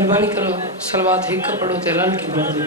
مہربانی کرو سلوات ہک پڑھو تے رل کے پڑھ دو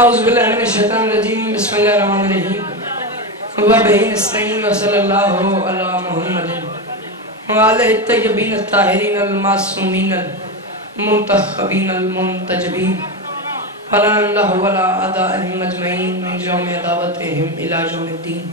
اعوذ باللہ من الشیطان الرجیم، بسم اللہ الرحمن الرحیم. و وبہین السلیم وصلی اللہ علی محمد. و وعلہ الطیبین الطاہرین المعصومین المنتخبین المنتجبین. فلان اللہ ولا عدائهم مجمعین من جوم دعوتهم الى جوم الدین.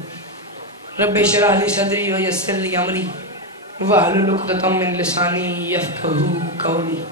رب شرح لی صدری و یسر لی عمری وحل لقدتم من لسانی یفقہو قولی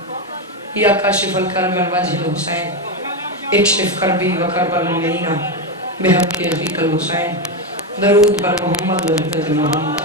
یا کاشف الکرم الوجہ الحسین. اکشف کربی و کرب المؤمنین. بحق کے حقیق الحسین. درود بر محمد و حفظ محمد.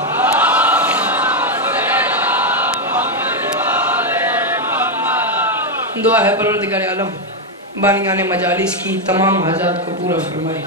دعا ہے پروردگار عالم. بانیان مجالس کی تمام حاجات کو پورا فرمائے.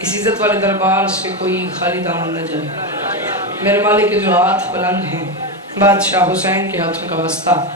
اس عزت والے دربار سے کوئی خالی دامن نہ جائے۔ میرے مالک کے جو ہاتھ بلند ہیں، بادشاہ حسین کے ہاتھوں کا واسطہ۔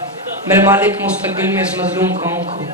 میرے مالک مستقبل میں اس مظلوم قوم کو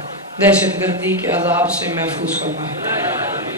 دہشت گردی کے عذاب سے محفوظ فرمائے۔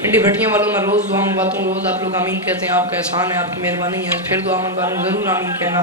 پنڈی بھٹیاں والوں میں روز دعا منگواتا ہوں، روز آپ لوگ آمین کہتے ہیں۔ آپ کا احسان ہے، آپ کی مہربانی ہے۔ پھر دعا منگوا رہا ہوں، ضرور آمین کہنا۔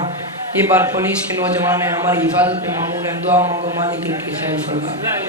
یہ بار پولیس کے نوجوان ہیں، ہماری حفاظت پہ معمول ہیں۔ دعا مانگو، مالک ان کی خیر فرمائے۔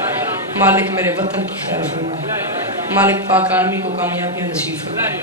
مالک میرے وطن کی خیر فرمائے۔ مالک پاک آرمی کو کامیابیاں نصیب فرمائے۔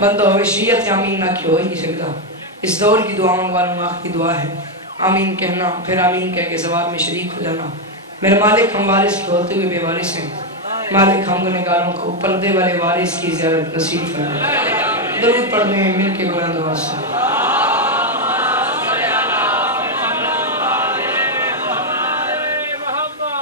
بندہ ہوئے شیعت آمین نہ کہ ہو ہی نہیں سکتا۔ اس دور کی دعا منگوا رہا ہوں آخری دعا ہے۔ آمین کہنا، پھر آمین کہہ کے ثواب میں شریک ہو جانا۔ میرے مالک ہم وارث کے ہوتے ہوئے بے وارث ہیں۔ مالک ہم گنہگاروں کو پردے والے وارث کی زیارت نصیب فرمائے۔ درود پڑھنے ہیں، مل کے بلند آواز سے۔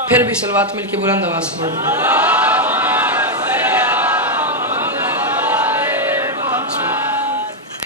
پھر بھی سلوات مل کے بلند آواز سے۔ پڑھ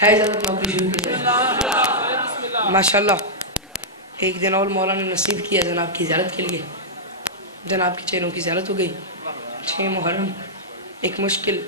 ہے اجازت نوکری شروع کی جائے ماشاءاللہ، ایک دن اور مولا نے نصیب کیا جناب کی زیارت کے لیے۔ جناب کے چہروں کی زیارت ہو گئی۔ چھ محرم، ایک مشکل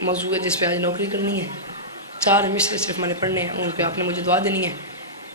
موضوع ہے جس پہ آج نوکری کرنی ہے۔ چار مصر صرف میں نے پڑھنے ہیں، ان پہ آپ نے مجھے دعا دینی ہے۔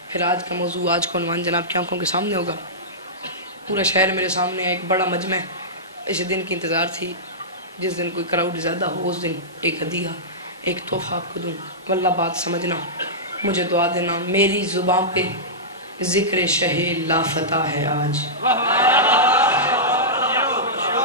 پھر آج کا موضوع، آج کا عنوان جناب کی آنکھوں کے سامنے ہوگا۔ پورا شہر میرے سامنے ہے، ایک بڑا مجمع۔ اس دن کی انتظار تھی، جس دن کوئی کراؤڈ زیادہ ہو، اس دن ایک ہدیہ۔ ایک تحفہ آپ کو دوں۔ واللہ بات سمجھنا۔ مجھے دعا دینا۔ میری زبان پہ ذکر شہ لا فتح ہے آج۔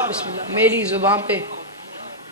بسم اللہ۔ میری زبان پہ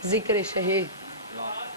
ذکر شہ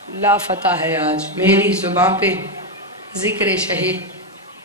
لا فتح ہے آج۔ میری زبان پہ ذکر شہ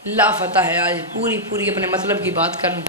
لا فتح ہے آج۔ پوری پوری اپنے مطلب کی بات کروں۔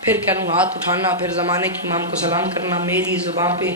پھر کروں ہاتھ اٹھانا، پھر زمانے کی امام کو سلام کرنا۔ میری زبان پہ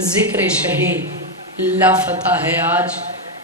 ذکر شہ لا فتح ہے آج،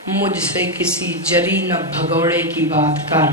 مجھ سے کسی جری نہ بھگوڑے کی بات کر۔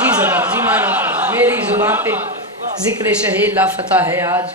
جی زبان جی مانو، میری زبان پہ ذکر شہ لا فتح ہے آج۔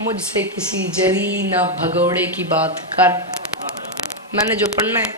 مجھ سے کسی جری نہ بھگوڑے کی بات کر۔ میں نے جو پڑھنا ہے،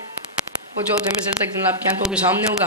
وہ چوتھے مصر تک جناب کی آنکھوں کے سامنے ہوگا۔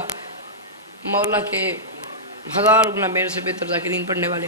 مولا کے ہزار گنا میرے سے بہتر ذاکرین پڑھنے والے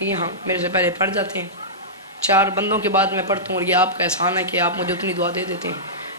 یہ ہاں میرے سے پہلے پڑھ جاتے ہیں۔ چار بندوں کے بعد میں پڑھتا ہوں اور یہ آپ کا احسان ہے کہ آپ مجھے اتنی دعا دے دیتے ہیں،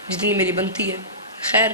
جتنی میری بنتی ہے۔ خیر،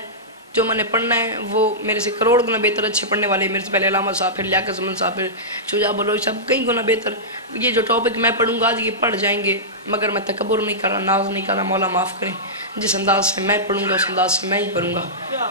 جو میں نے پڑھنا ہے، وہ میرے سے کروڑ گنا بہتر اچھے پڑھنے والے، میرے سے پہلے علامہ صاحب پھر لیاقت زمن صاحب پھر شجاع بلوچ صاحب کئی گنا بہتر۔ یہ جو ٹاپک میں پڑھوں گا، آج یہ پڑھ جائیں گے، مگر میں تکبر نہیں کر رہا، ناز نہیں کر رہا، مولا معاف کریں۔ جس انداز سے میں پڑھوں گا، اس انداز سے میں ہی پڑھوں گا۔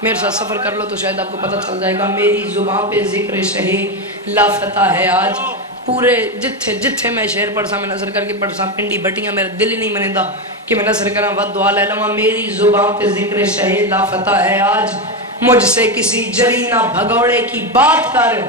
میرے ساتھ سفر کر لو تو شاید آپ کو پتہ چل جائے گا، میری زبان پہ ذکر شہی لا فتح ہے آج۔ پورے جتھے جتھے میں شعر پڑھ سا میں نظر کر کے پڑھ سا پنڈی بھٹیاں میرا دل ہی نہیں منیدا کہ میں نظر کرا ود دعا لے لواں، میری زبان پہ ذکر شہید فتح ہے آج۔ مجھ سے کسی جرینا بھگوڑے کی بات کر۔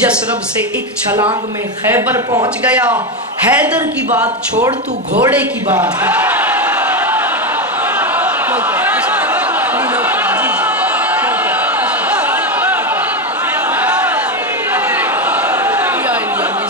یسرب سے ایک چھلانگ میں خیبر پہنچ گیا۔ حیدر کی بات چھوڑ تو گھوڑے کی بات کر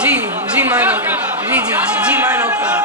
جی جی میں نوکر جی جی جی جی میں نوکر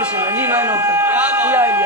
بسم اللہ جی میں نوکر یا الہی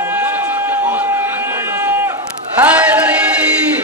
حیدری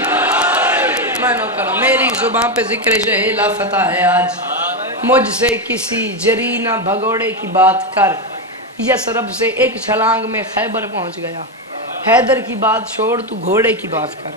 میں نوکر ہوں میری زبان پہ ذکر شہ لا فتح ہے آج۔ مجھ سے کسی جری نہ بھگوڑے کی بات کر۔ یسرب سے ایک چھلانگ میں خیبر پہنچ گیا۔ حیدر کی بات چھوڑ تو گھوڑے کی بات کر۔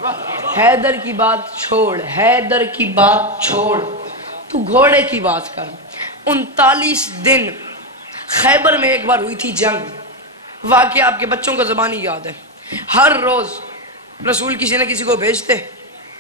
حیدر کی بات چھوڑ، حیدر کی بات چھوڑ۔ تو گھوڑے کی بات کر۔ انتالیس دن خیبر میں ایک بار ہوئی تھی جنگ۔ واقعہ آپ کے بچوں کو زبانی یاد ہے۔ ہر روز رسول کسی نہ کسی کو بھیجتے۔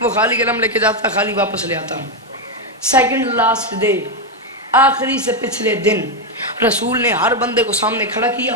وہ خالی قلم لے کے جاتا خالی واپس لے آتا۔ سیکنڈ لاسٹ ڈے آخری سے پچھلے دن رسول نے ہر بندے کو سامنے کھڑا کیا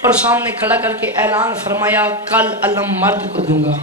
اور سامنے کھڑا کر کے اعلان فرمایا کل علم مرد کو دوں گا۔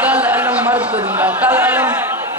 کل علم مرد کو دوں گا کل علم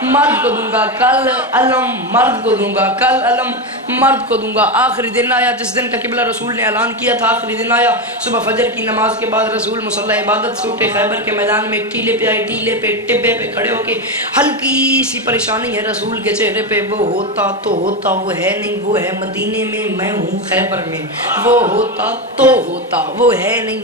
مرد کو دوں گا کل علم، مرد کو دوں گا کل علم، مرد کو دوں گا آخری دن آیا، جس دن کا قبلہ رسول نے اعلان کیا تھا، آخری دن آیا۔ صبح فجر کی نماز کے بعد رسول مسلح عبادت سے اٹھے خیبر کے میدان میں ٹیلے پہ آئے، ٹیلے پہ، ٹبے پہ کھڑے ہو کے ہلکی سی پریشانی ہے رسول کے چہرے پہ۔ وہ ہوتا تو ہوتا، وہ ہے نہیں، وہ ہے مدینے میں میں ہوں خیبر میں۔ وہ ہوتا تو ہوتا، وہ ہے نہیں،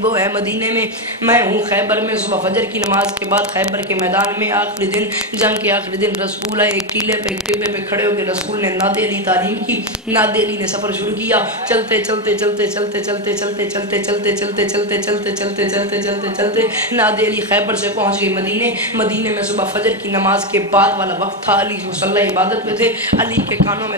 وہ ہے مدینے میں میں ہوں خیبر میں۔ صبح فجر کی نماز کے بعد خیبر کے میدان میں آخری دن، جنگ کے آخری دن دن رسول آئے ایک ٹیلے پہ ایک ٹبے پہ کھڑے ہو کے رسول نے نادی علی تعلیم کی نادی علی نے سفر شروع کیا چلتے چلتے چلتے چلتے چلتے چلتے چلتے چلتے چلتے چلتے چلتے چلتے چلتے چلتے چلتے نادی علی خیبر سے پہنچ گئی مدینے مدینے میں صبح فجر کی نماز کے بعد والا وقت تھا علی مسلح عبادت میں تھے علی کے کانوں میں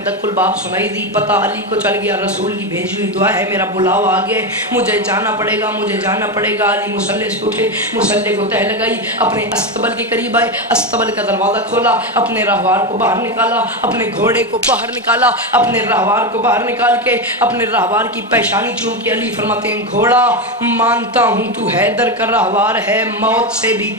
دک الباب سنائی دی پتہ علی کو چل گیا رسول کی بھیجی ہوئی دعا ہے میرا بلاؤ آ آگے مجھے جانا پڑے گا مجھے جانا پڑے گا علی مسلح سے اٹھے مسلح کو تہ لگائی اپنے استبل کے قریب آئے استبل کا دروازہ کھولا اپنے راہوار کو باہر نکالا، اپنے گھوڑے کو باہر نکالا، اپنے راہوار کو باہر نکال کے، اپنے راہوار کی پیشانی چون کے علی فرماتے ہیں، گھوڑا، مانتا ہوں تو حیدر کا راہوار ہے، موت سے بھی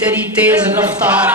تیری تیز رفتار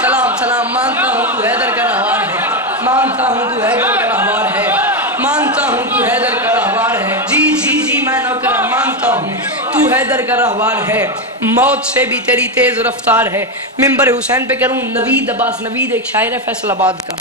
سلام سلام مانتا ہوں تو حیدر کا راہوار ہے مانتا ہوں تو حیدر کا راہوار ہے مانتا ہوں تو حیدر کا راہوار ہے جی جی جی میں نوکر مانتا ہوں تو حیدر کا رہوار ہے۔ موت سے بھی تیری تیز رفتار ہے۔ ممبر حسین پہ کروں نوید عباس، نوید ایک شاعر ہے فیصل آباد کا۔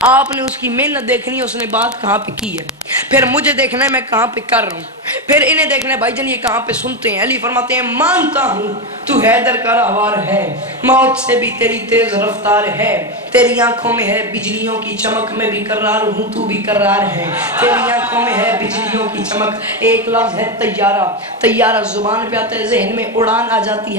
آپ نے اس کی محنت دیکھنی ہے، اس نے بات کہاں پہ کی ہے؟ پھر مجھے دیکھنا ہے، میں کہاں پہ کر رہا ہوں۔ پھر انہیں دیکھنا ہے، بھائی جن یہ کہاں پہ سنتے ہیں؟ علی فرماتے ہیں، مانتا ہوں، تو حیدر کا راہوار ہے۔ موت سے بھی تیری تیز رفتار ہے۔ تیری آنکھوں میں ہے بجلیوں کی چمک، میں بھی قرار ہوں، تو بھی قرار ہے۔ تیری آنکھوں میں ہے بجلیوں کی چمک۔ ایک لفظ ہے طیارہ طیارہ زبان پہ آتا ہے، ذہن میں اڑان آ جاتی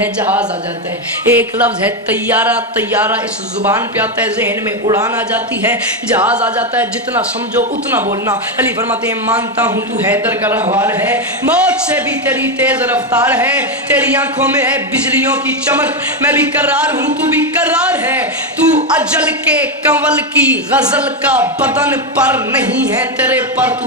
ہے، جہاز آ جاتا ہے۔ ایک لفظ ہے طیارہ طیارہ اس زبان پہ آتا ہے، ذہن میں اڑان آ جاتی ہے۔ جہاز آ جاتا ہے، جتنا سمجھو اتنا بولنا۔ علی فرماتے ہیں، مانتا ہوں تو حیدر کا رہوار ہے۔ موت سے بھی تیری تیز رفتار ہے۔ تیری آنکھوں میں ہے بجلیوں کی چمک۔ میں بھی قرار ہوں، تو بھی قرار ہے۔ تو اجل کے کنول کی غزل کا بدن پر نہیں ہے، تیرے پر تو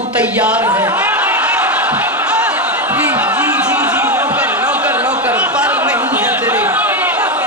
تیار ہے جی جی جی جی نوکر نوکر نوکر پر نہیں ہے تیرے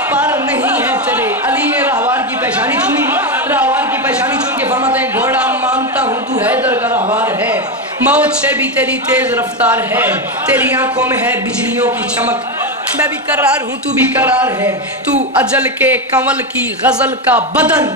پر نہیں ہے تیرے علی نے راہوار کی پیشانی چنی راہوار کی پیشانی چن کے فرماتے ہیں گھوڑا مانتا ہوں تو حیدر کا راہوار ہے موت سے بھی تیری تیز رفتار ہے، تیری آنکھوں میں ہے بجلیوں کی چمک۔ میں بھی قرار ہوں، تو بھی قرار ہے۔ تو اجل کے کمل کی غزل کا بدن۔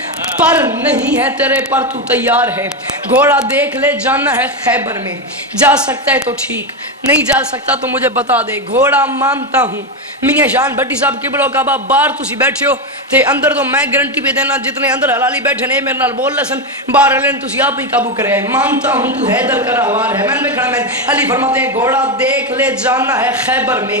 پر نہیں ہے تیرے پر تو تیار ہے۔ گھوڑا دیکھ لے، جانا ہے خیبر میں۔ جا سکتا ہے تو ٹھیک۔ نہیں جا سکتا تو مجھے بتا دے۔ گھوڑا مانتا ہوں۔ میاں شان بھٹی صاحب قبلو کا با باہر تسی بیٹھے ہو۔ تے اندر تو میں گارنٹی پہ دینا، جتنے اندر حلالی بیٹھے نے میرے نال بول لسن۔ باہر ہلین تسی آپ ہی قابو کرے۔ مانتا ہوں تو حیدر کا رہوار ہے۔ میں نے کھڑا میں علی فرماتے ہیں، گھوڑا دیکھ لے، جانا ہے خیبر میں۔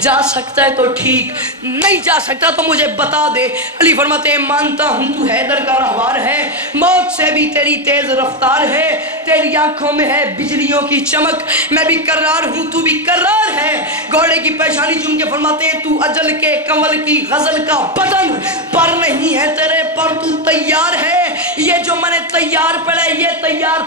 جا سکتا ہے تو ٹھیک۔ نہیں جا سکتا تو مجھے بتا دے۔ علی فرماتے ہیں، مانتا ہوں تو حیدر کا رہوار ہے۔ موت سے بھی تیری تیز رفتار ہے۔ تیری آنکھوں میں ہے بجلیوں کی چمک۔ میں بھی قرار ہوں ہوں تو بھی قرار ہے۔ گھوڑے کی پیشانی چن کے فرماتے ہیں، تو اجل کے کمل کی غزل کا بدن۔ پر نہیں ہے تیرے، پر تو تیار ہے۔ یہ جو میں نے تیار پڑھا، یہ تیار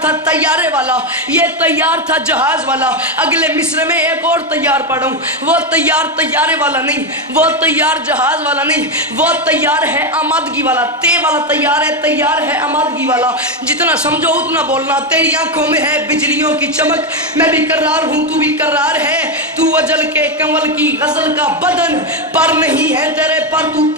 تھا تیارے والا۔ یہ تیار تھا جہاز والا۔ اگلے مصر میں ایک اور تیار پڑھوں۔ وہ تیار تیارے والا نہیں، وہ تیار جہاز والا نہیں۔ وہ تیار ہے آمادگی والا۔ تے والا تیار ہے تیار ہے آمادگی والا۔ جتنا سمجھو اتنا بولنا۔ تیری آنکھوں میں ہے بجلیوں کی چمک۔ میں بھی قرار ہوں، تو بھی قرار ہے۔ تو اجل کے کمل کی غزل کا بدن پر نہیں ہے، تیرے پر تو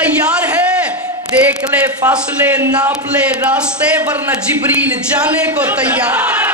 تیار ہے۔ دیکھ لے فاصلے، ناپ لے راستے، ورنہ جبریل جانے کو تیار۔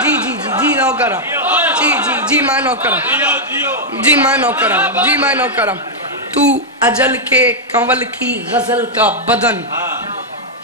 جی، جی،, جی جی جی میں نوکر۔ ہوں جی میں نوکر ہوں جی میں نوکر ہوں۔ تو اجل کے کنول کی غزل کا بدن۔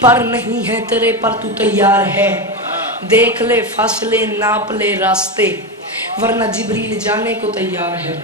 پر نہیں ہے تیرے، پر تو تیار ہے۔ دیکھ لے فاصلے، ناپ لے راستے۔ ورنہ جبریل جانے کو تیار ہے۔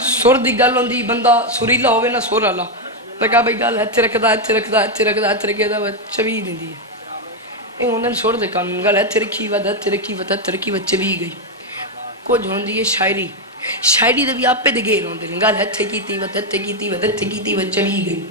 سر دی گل ہوندی، بندہ سریلا ہوئے نہ سر والا۔ میں کہا بھائی، گل ہتھ رکھدا ہتھ رکھدا ہتھ رکھدا ہتھ رکھدا چوی دیندی ہے اے انہاں سر دے قانون گل ہتھ رکھی ود، ہتھ رکھی ود، ہتھ رکھی ود، چوی گئی۔ کچھ ہوندی ہے شاعری۔ شاعری دے بھی آپے دے گیر ہوندے گل ہتھ کیتی ود ہتھ کیتی ود ہتھ کیتی ود چوی گئی۔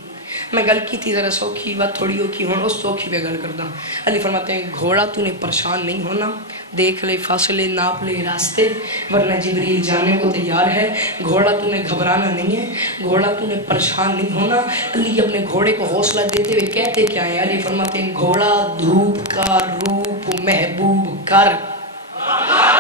میں گل کی تھی ذرا سوکھی بات تھوڑی اوکھی ہوں اس سوکھی پہ گل کرتا ہوں علی فرماتے ہیں، گھوڑا تو نے پریشان نہیں ہونا۔ دیکھ لے، فاصلے، ناپ لے راستے۔ ورنہ جبریل جانے کو تیار ہے۔ گھوڑا تو نے گھبرانا نہیں ہے۔ گھوڑا تو نے پریشان نہیں ہونا۔ علی اپنے گھوڑے کو حوصلہ دیتے ہوئے کہتے کیا ہیں؟ علی فرماتے ہیں، گھوڑا دھوپ کا روپ محبوب کر۔ دھوپ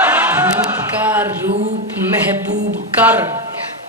روپ محبوب کر۔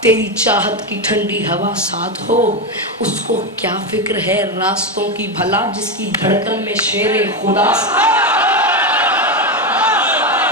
تیری چاہت کی ٹھنڈی ہوا ساتھ ہو۔ اس کو کیا فکر ہے راستوں کی بھلا جس کی دھڑکن میں شیر خدا؟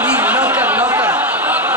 جی نوکر نوکر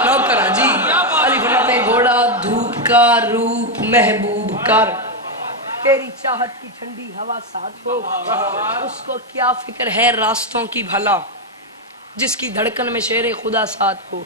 نوکر جی۔ علی فرماتے ہیں، گھوڑا دھوپ کا روپ محبوب کر۔ تیری چاہت کی ٹھنڈی ہوا ساتھ ہو۔ اس کو کیا فکر ہے راستوں کی بھلا جس کی دھڑکن میں شیر خدا ساتھ ہو؟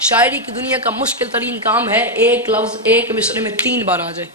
شاعری کی دنیا کا مشکل ترین کام ہے، ایک لفظ، ایک مصرے میں تین بار آ جائے۔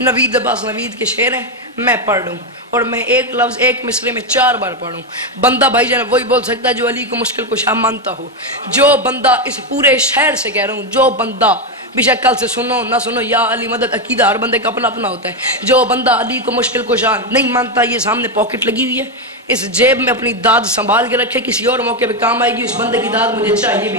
نوید عباس نوید کے شعر ہیں، میں پڑھ لوں۔ اور میں ایک لفظ، ایک مصرے میں چار بار پڑھوں۔ بندہ بھائی جان، وہی بول سکتا ہے جو علی کو مشکل کو شام مانتا ہو۔ جو بندہ اس پورے شہر سے کہہ رہا ہوں، جو بندہ بشک کل سے سنو، نہ سنو، یا علی مدد عقیدہ ہر بندے کا اپنا اپنا ہوتا ہے۔ جو بندہ علی کو مشکل کو شان نہیں مانتا، یہ سامنے پاکٹ لگی ہوئی ہے۔ اس جیب میں اپنی داد سنبھال کے رکھے، کسی اور موقع پہ کام آئے گی، اس بندے کی داد مجھے چاہیے بھی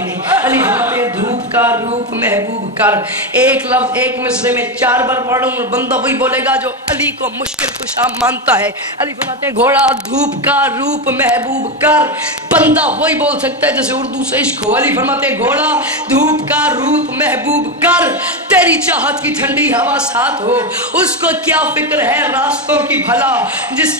نہیں۔ علی فرماتے دھوپ کا روپ محبوب کر۔ ایک لفظ، ایک مصرے میں چار بار پڑھوں، بندہ وہی بولے گا جو علی کو مشکل کشا مانتا ہے۔ علی فرماتے ہیں، گھوڑا، دھوپ کا روپ محبوب کر۔ بندہ وہی بول سکتا ہے جیسے اردو سے عشق ہو۔ علی فرماتے ہیں، گھوڑا، دھوپ کا روپ محبوب کر۔ تیری چاہت کی ٹھنڈی ہوا ساتھ ہو۔ اس کو کیا فکر ہے راستوں کی بھلا، جس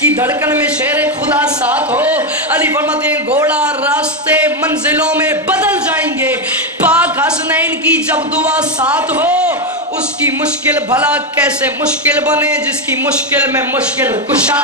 کی دھڑکن میں شیر خدا ساتھ ساتھ ہو۔ علی فرماتے ہیں، گھوڑا راستے منزلوں میں بدل جائیں گے۔ پاک حسنین کی جب دعا ساتھ ہو، اس کی مشکل بھلا کیسے مشکل بنے، جس کی مشکل میں مشکل کشا۔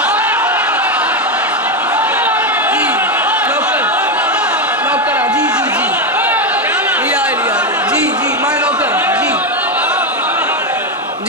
جی, جی،, جی،, جی۔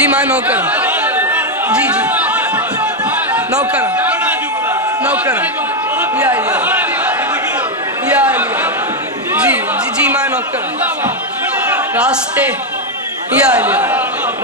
میں نوکر جی جی نوکر نوکر یا یا جی جی جی میں نوکر راستے۔ یا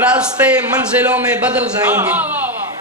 راستے منزلوں میں بدل جائیں گے۔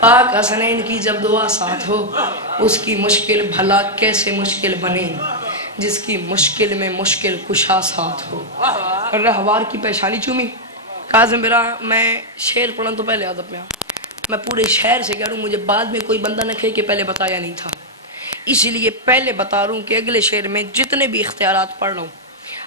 پاک حسنین کی جب دعا ساتھ ہو، اس کی مشکل بھلا کیسے مشکل بنے؟ جس کی مشکل میں مشکل کشا ساتھ ہو۔ رہوار کی پیشانی چومی۔ کاظم میرا میں شعر پڑھن تو پہلے عادت میں میں پورے شہر سے کہہ رہا ہوں، مجھے بعد میں کوئی بندہ نہ کہے کہ پہلے بتایا نہیں تھا۔ اسی لیے پہلے بتا رہا ہوں کہ اگلے شعر میں جتنے بھی اختیارات پڑھ رہا ہوں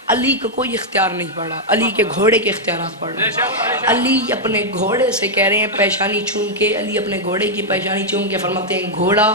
علی کا کوئی اختیار نہیں پڑھا علی کے گھوڑے کے اختیارات پڑھ رہا علی اپنے گھوڑے سے کہہ رہے ہیں، پیشانی چون کے، علی اپنے گھوڑے کی پیشانی چون کے فرماتے ہیں، گھوڑا،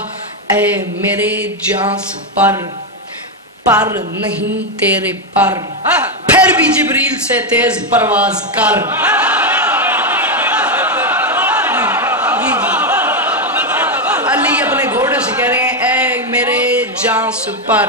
اے میرے جانس پر پر نہیں تیرے پر۔ پھر بھی جبریل سے تیز پرواز کر علی اپنے گھوڑے سے کہہ رہے ہیں اے میرے جانس پر۔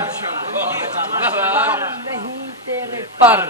نہیں تیرے پر۔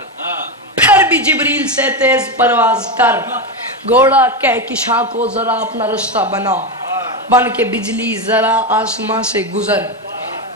پھر بھی جبریل سے تیز پرواز کر۔ گھوڑا کہہ کشاں کو ذرا اپنا رشتہ بنا۔ بن کے بجلی ذرا آسمان سے گزر۔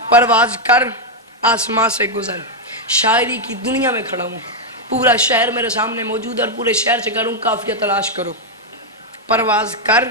پرواز کر آسمان سے گزر۔ شاعری کی دنیا میں کھڑا ہوں۔ پورا شہر میرے سامنے موجود اور پورے شہر سے کروں کافیہ تلاش کرو۔ پرواز کر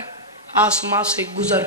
آسمان سے گزر۔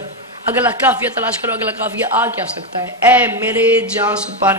اگلا کافیہ تلاش کرو، اگلا کافیہ آ کیا سکتا ہے؟ اے میرے جانس پر،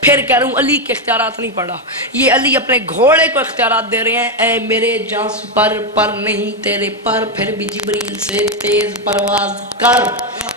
پھر کہہ رہا ہوں، علی کے اختیارات نہیں پڑھا یہ علی اپنے گھوڑے کو اختیارات دے رہے ہیں۔ اے میرے جانس پر پر نہیں، تیرے پر، پھر بھی جبریل سے تیز پرواز کر۔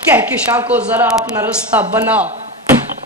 کہہ کے شاہ کو ذرا اپنا رستہ بنا۔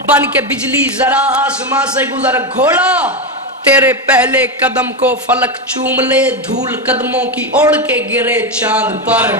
بن کے بجلی ذرا آسمان سے گزر۔ گھوڑا، تیرے پہلے قدم کو فلک چوم لے۔ دھول قدموں کی اڑ کے گرے چاند پر۔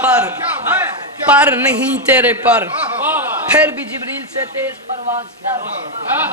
پر۔ پر نہیں تیرے پر۔ پھر بھی جبریل سے تیز پرواز کر۔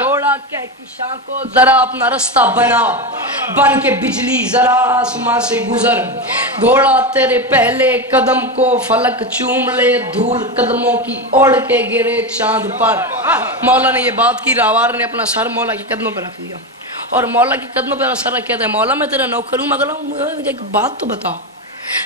گھوڑا کہہ کی کو ذرا اپنا رستہ بنا۔ بن کے بجلی ذرا آسمان سے گزر۔ گھوڑا تیرے پہلے قدم کو فلک چوم لے۔ دھول قدموں کی اوڑ کے گرے چاند پر۔ مولا نے یہ بات کی راوار نے اپنا سر مولا کی قدموں پہ رکھ لیا۔ اور مولا کی قدموں پہ سر رکھ کہتا ہے۔ مولا، میں تیرا نوکر ہوں، مگر مجھے ایک بات تو بتا۔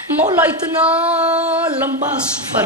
مولا اتنا لمبا سفر،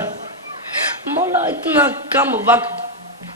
مولا اتنا کم وقت۔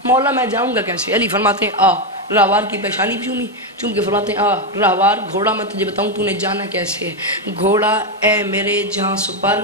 مولا میں جاؤں گا کیسے؟ علی فرماتے ہیں، آ راوار کی پیشانی بھی چومی۔ چونکہ فرماتے ہیں، آ راوار گھوڑا میں تجھے بتاؤں، تو نے جانا کیسے گھوڑا، اے میرے جہاں سپر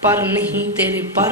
پر نہیں، تیرے پر۔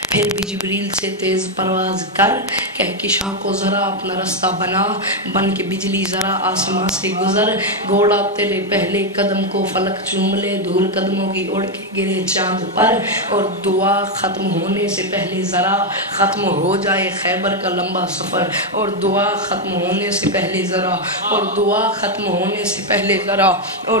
پھر بھی جبریل سے تیز پرواز کر، کہہ کہ شاہ کو ذرا اپنا رستہ بنا، بن کے بجلی ذرا آسمان سے گزر۔ گھوڑا تیرے پہلے قدم کو فلک چوم لے، دھول قدموں کی اڑ کے گرے چاند پر۔ اور دعا ختم ہونے سے پہلے ذرا ختم ہو جائے خیبر کا لمبا سفر۔ اور دعا ختم ہونے سے پہلے ذرا، اور دعا ختم ہونے سے پہلے ذرا۔ اور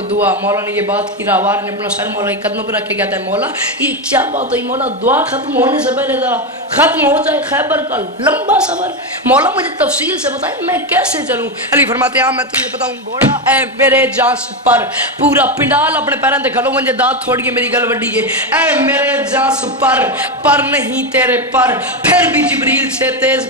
دعا مولا نے یہ بات کی راوار نے اپنا سر مولا کے قدموں پہ رکھ کے کہتا ہے، مولا یہ کیا بات ہوئی؟ مولا دعا ختم ہونے سے پہلے ذرا ختم ہو جائے خیبر کا لمبا سفر۔ مولا مجھے تفصیل سے بتائیں میں کیسے چلوں؟ علی فرماتے ہیں ہاں، میں تجھے بتاؤں، گھوڑا اے میرے جاس پر، پورا پنڈال اپنے پیروں تے کھلو، مجھے دانت تھوڑی ہے، میری گل وڈی ہے۔ اے میرے جاس پر پر نہیں تیرے پر، پھر بھی جبریل سے تیز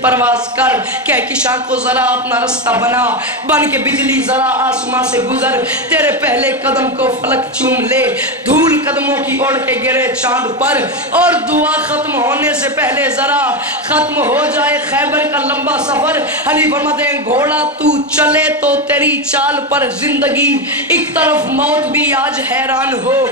پرواز کر۔ کہ کشاں کو ذرا اپنا رستہ بنا، بن کے بجلی ذرا آسمان سے گزر۔ تیرے پہلے قدم کو فلک چوم لے، دھول قدموں کی اوڑ کے گرے چاند پر اور دعا ختم ہونے سے پہلے ذرا ختم ہو جائے خیبر کا لمبا سفر۔ علی فرماتے ہیں، گھوڑا تو چلے تو تیری چال پر زندگی۔ ایک طرف موت بھی آج حیران ہو۔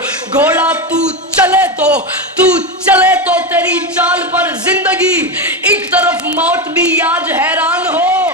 گھوڑا تو چلے تو تو چلے تو تیری چال پر زندگی۔ ایک طرف موت بھی آج حیران ہو۔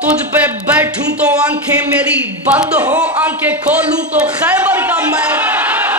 تجھ پہ بیٹھوں تو آنکھیں میری بند ہوں، آنکھیں کھولوں تو خیبر کا میں۔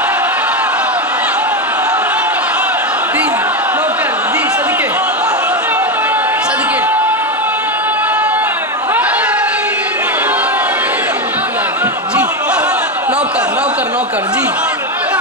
نوکر جی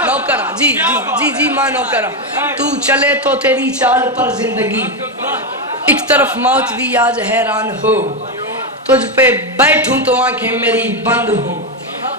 نوکر جی جی جی جی ماں نوکر تو چلے تو تیری چال پر زندگی ایک طرف موت بھی آج حیران ہو تجھ پہ بیٹھوں تو آنکھیں میری بند ہوں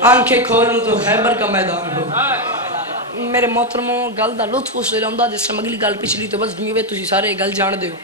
آنکھیں کھولوں تو خیبر کا میدان ہو میرے محترموں گل دا لطف اس لیے ہوندا جس سے اگلی گل پچھلی تو بس جویں تسی سارے گل جان دیو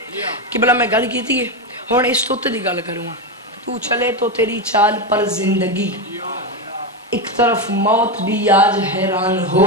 کہ بلا میں گل کیتی ہے ہن اس تو تے دی گل کروں تو چلے تو تیری چال پر زندگی ایک طرف موت بھی آج حیران ہو،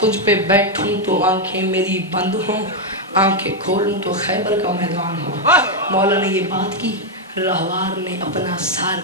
تجھ پہ بیٹھوں تو آنکھیں میری بند ہوں، آنکھیں کھولوں تو خیبر کا میدان ہو مولا نے یہ بات کی رہوار نے اپنا سار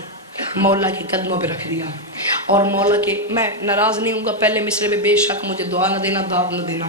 مولا کے قدموں پہ رکھ دیا۔ اور مولا کے، میں ناراض نہیں ہوں گا، پہلے مصرے میں بے شک مجھے دعا نہ دینا داد نہ دینا۔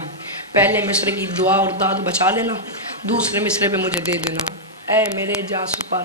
پہلے مصرے کی دعا اور داد بچا لینا، دوسرے مصرے پہ مجھے دے دینا۔ اے میرے جاس پر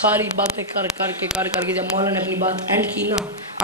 ساری باتیں کر کر کے کر کر کے جب مولا نے اپنی بات اینڈ کی نا،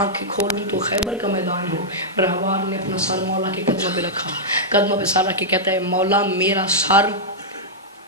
آنکھیں کھولوں تو خیبر کا میدان ہو۔ رہوار نے اپنا سر مولا کے قدموں پہ رکھا۔ قدموں پہ سر رکھ کے کہتا ہے، مولا، میرا سر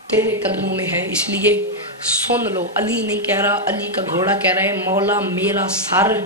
تیرے قدموں میں ہے۔ اس لیے سن لو، علی نہیں کہہ رہا، علی کا گھوڑا کہہ رہا ہے، مولا، میرا سر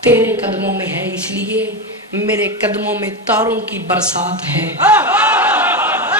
تیرے قدموں میں ہے۔ اس لیے میرے قدموں میں تاروں کی برسات ہے۔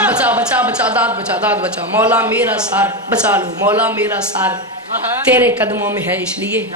بچا بچا بچا، داد بچا داد، بچا۔ مولا، میرا سار بچا لو۔ مولا، میرا سار تیرے قدموں میں ہے اس لیے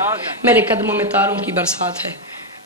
میرے قدموں میں تاروں کی برسات ہے۔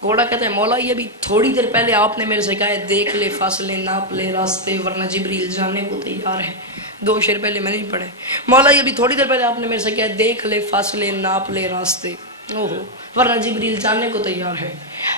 گھوڑا کہتا ہے مولا یہ بھی تھوڑی دیر پہلے آپ نے میرے سے کہا ہے دیکھ لے فاصلے ناپ لے راستے ورنہ جبریل جانے کو تیار ہے۔ دو شیر پہلے میں نہیں پڑھے۔ مولا یہ بھی تھوڑی دیر پہلے آپ نے میرے سے کہا ہے دیکھ لے فاصلے ناپ لے راستے۔ اوہو ورنہ جبریل جانے کو تیار ہے۔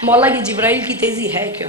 مولا یہ جبرائیل کی تیزی ہے کیا؟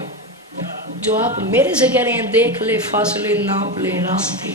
جو آپ میرے سے کہہ رہے ہیں دیکھ لے فاصلے ناپ لے راستے۔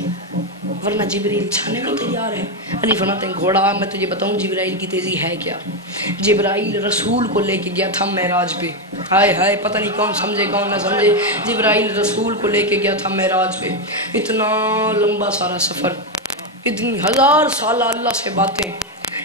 ورنہ جبرائیل چھانے کو تیار ہے۔ علی فرماتے ہیں، گھوڑا، میں تجھے بتاؤں، جبرائیل کی تیزی ہے کیا؟ جبرائیل رسول کو لے کے گیا تھا معراج پہ۔ ہائے ہائے، پتہ نہیں کون سمجھے، کون نہ سمجھے۔ جبرائیل رسول کو لے کے گیا تھا معراج پہ۔ اتنا لمبا سارا سفر۔ اتنی ہزار سالہ اللہ سے باتیں۔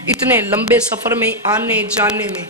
اتنے لمبے سفر میں، آنے جانے میں۔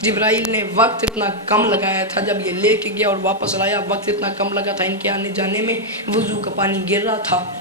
جبرائیل نے وقت اتنا کم لگایا تھا جب یہ لے کے گیا اور واپس لایا، وقت اتنا کم لگا تھا ان کے آنے جانے میں وضو کا پانی گر رہا تھا۔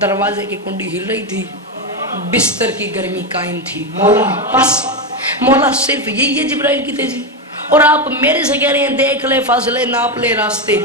دروازے کی کنڈی ہل رہی تھی۔ بستر کی گرمی قائم تھی۔ مولا، بس۔ مولا، صرف یہی ہے جبرائیل کی تیزی۔ اور آپ میرے سے کہہ رہے ہیں، دیکھ لے فاصلے ناپ لے راستے۔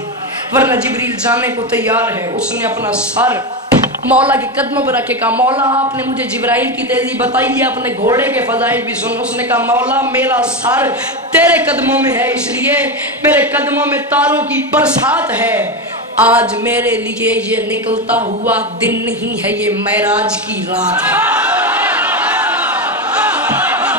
ورنہ جبریل جانے کو تیار ہے۔ اس نے اپنا سر مولا کے قدموں پر رکھے کہا مولا آپ نے مجھے جبرائیل کی تیزی بتائی ہے اپنے گھوڑے کے فضائل بھی سن اس نے کہا مولا میرا سر تیرے قدموں میں ہے اس لیے میرے قدموں میں تاروں کی برسات ہے۔ آج میرے لیے یہ نکلتا ہوا دن نہیں ہے یہ معراج کی رات ہے۔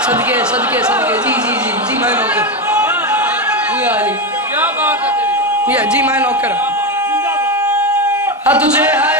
صدقے صدقے صدقے۔ جی جی جی جی میں نوکر۔ جی۔ میں نوکر۔ تجھے حیدری اس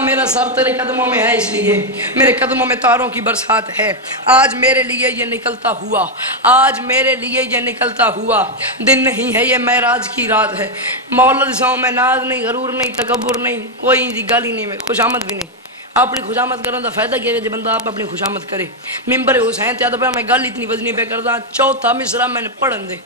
نے میرا سر تیرے قدموں میں ہے اس لیے۔ میرے قدموں میں تاروں کی برسات ہے۔ آج میرے لیے یہ نکلتا ہوا۔ آج میرے لیے یہ نکلتا ہوا۔ دن نہیں ہے یہ معراج کی رات ہے۔ مولا ساؤں میں ناز نہیں، غرور نہیں، تکبر نہیں، کوئی جی دی گالی نہیں میں خوش آمد بھی نہیں۔ اپنی خوش آمد کرنے کا فائدہ کیا کہ بندہ آپ اپنی خوش آمد کرے۔ ممبر حسین، تیاد پہ میں گل اتنی وزنی پہ کردا چوتھا مصرہ میں نے پڑھن دے۔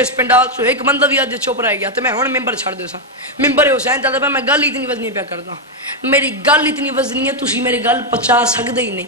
اس ਪਿੰਡਾ ਸੁਹੇਕ ਮੰਦਾ ਵੀ ਅੱਜ ਚੁੱਪ ਰਹਿ ਗਿਆ ਤੇ ਮੈਂ ਹੁਣ ممبر ਛੱਡ ਦਿਓ ਸਾਂ ਮੈਂਬਰ ਹੁਸੈਨ ਚੱਲਦਾ ਪਿਆ ਮੈਂ ਗੱਲ ਇਤਨੀ ਵਜ਼ਨੀ ਪਿਆ ਕਰਦਾ ਮੇਰੀ ਗੱਲ ਇਤਨੀ ਵਜ਼ਨੀ ਹੈ ਤੁਸੀਂ ਮੇਰੀ ਗੱਲ ਪਚਾ ਸਕਦੇ ہی نہیں۔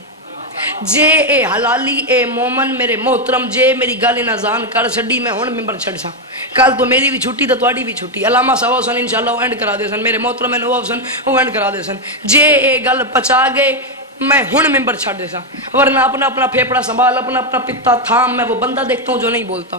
جے اے حلالی، اے مومن، میرے محترم، جے میری گل نازان کر سڑی میں ہن ممبر چھڑ سا۔ کل تو میری بھی چھٹی تو توڑی بھی چھٹی۔ علامہ صاحب حسین انشاءاللہ وہ اینڈ کرا دے سن۔ میرے محترم میں وہ حسین وہ اینڈ کرا دے سن۔ جے اے گل پچا گئے میں ہن ممبر چھڑ دے سا ورنہ اپنا اپنا پھیپڑا سنبھال، اپنا اپنا پتا تھام، میں وہ بندہ دیکھتا ہوں جو نہیں بولتا۔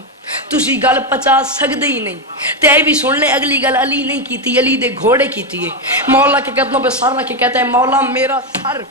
تسی گل پچا سکدے ہی نہیں۔ تے اے بھی سن لے، اگلی گل علی نہیں کیتی، علی دے گھوڑے کیتی ہے۔ مولا کے قدموں پہ سر رکھ کے کہتا ہے، مولا میرا سر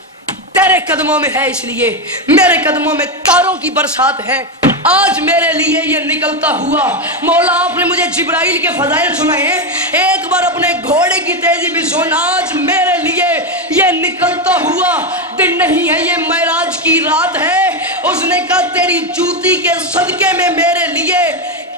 تیرے قدموں میں ہے اس لیے، میرے قدموں میں تاروں کی برسات ہے۔ آج میرے لیے یہ نکلتا ہوا۔ مولا، آپ نے مجھے جبرائیل کے فضائل سنائے ہیں۔ ایک بار اپنے گھوڑے کی تیزی بھی سن۔ آج میرے لیے یہ نکلتا ہوا۔ دن نہیں ہے، یہ معراج کی رات ہے۔ اس نے کہا، تیری جوتی کے صدقے میں میرے لیے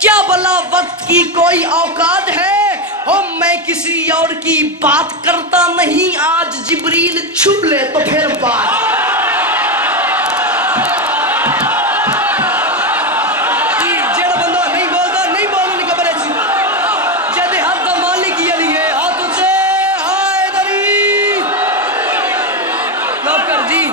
کیا بلا وقت کی کوئی اوقات ہے؟ اور میں کسی اور کی بات کرتا نہیں، آج جبریل چھپ لے تو پھر بات۔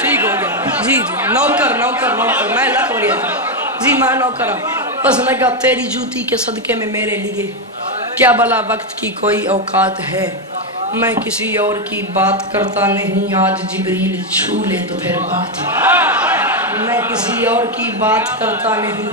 ٹھیک ہو گیا۔ جی جی نوکر نوکر نوکر میں لکھ وریا جی میں نوکر بس میں کہا، تیری جوتی کے صدقے میں میرے لیے کیا بلا وقت کی کوئی اوقات ہے؟ میں کسی اور کی بات کرتا نہیں، آج جبریل چھو لے تو پھر بات۔ میں کسی اور کی بات کرتا نہیں،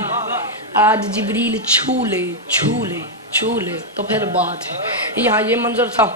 آج جبریل چھو لے چھو لے۔ چھو لے تو پھر بات ہے۔ یہاں یہ منظر تھا۔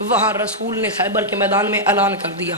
وہاں رسول نے خیبر کے میدان میں اعلان کر دیا۔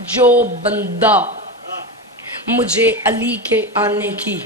جو بندہ مجھے علی کے آنے کی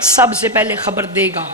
سب سے پہلے خبر دے گا،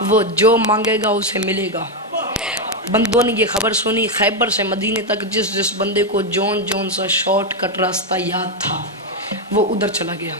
وہ جو مانگے گا اسے ملے گا۔ بندوں نے یہ خبر سنی۔ خیبر سے مدینے تک جس جس بندے کو جون جون سا شارٹ کٹ راستہ یاد تھا، وہ ادھر چلا گیا۔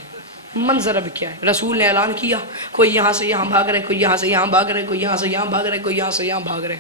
منظر اب کیا ہے؟ رسول نے اعلان کیا، کوئی یہاں سے یہاں بھاگ رہے کوئی یہاں سے یہاں بھاگ رہے کوئی یہاں سے یہاں بھاگ رہے کوئی یہاں سے یہاں بھاگ رہے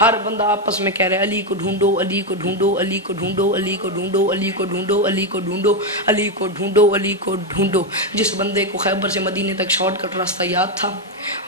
ہر بندہ آپس میں کہہ رہے علی کو ڈھونڈو، علی کو ڈھونڈو، علی کو ڈھونڈو، علی کو ڈھونڈو، علی کو ڈھونڈو، علی کو ڈھونڈو، علی کو ڈھونڈو، علی کو ڈھونڈو۔ جس بندے کو خیبر سے مدینے تک شارٹ کٹ راستہ یاد تھا،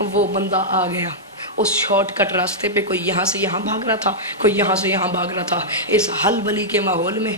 وہ بندہ آ گیا۔ اس شارٹ کٹ راستے پہ کوئی یہاں سے یہاں بھاگ رہا تھا، کوئی یہاں سے یہاں بھاگ رہا تھا۔ اس حل بلی کے ماحول میں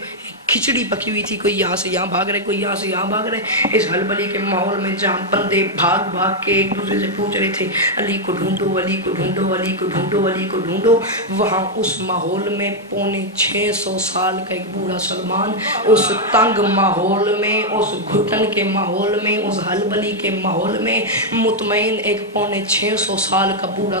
کھچڑی پکی ہوئی تھی، کوئی یہاں سے یہاں بھاگ رہے، کوئی یہاں سے یہاں بھاگ رہے۔ اس حلبلی کے ماحول میں جہاں بندے بھاگ بھاگ کے ایک دوسرے سے پوچھ رہے تھے، علی کو ڈھونڈو، علی کو ڈھونڈو، علی کو ڈھونڈو، علی کو ڈھونڈو۔ وہاں اس ماحول میں پونے چھ سو سال کا ایک بوڑھا سلمان، اس تنگ ماحول میں، اس گھٹن کے ماحول میں، اس حلبلی کے ماحول میں مطمئن ایک پونے چھ سو سال کا بوڑھا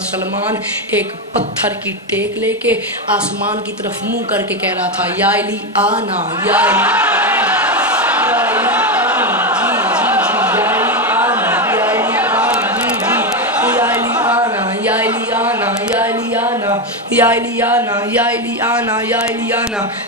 سلمان ایک پتھر کی ٹیک لے کے آسمان کی طرف منہ کر کے کہہ رہا تھا، یا علی، آنا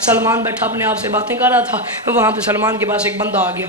سلمان بیٹھا اپنے آپ سے باتیں کر رہا تھا، وہاں پہ سلمان کے پاس ایک بندہ آ گیا۔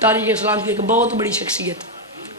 تاریخ اسلام کی ایک بہت بڑی شخصیت،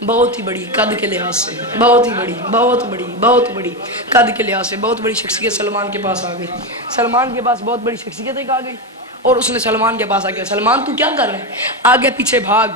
بہت ہی بڑی، قد کے لحاظ سے، بہت ہی بڑی، بہت بڑی بہت بڑی، قد کے لحاظ سے بہت بڑی شخصیت سلمان کے پاس آ گئی۔ سلمان کے پاس بہت بڑی شخصیت ایک آ گئی۔ اور اس نے سلمان کے پاس آ گیا سلمان، تو کیا کر رہے ہیں؟ آگے پیچھے بھاگ۔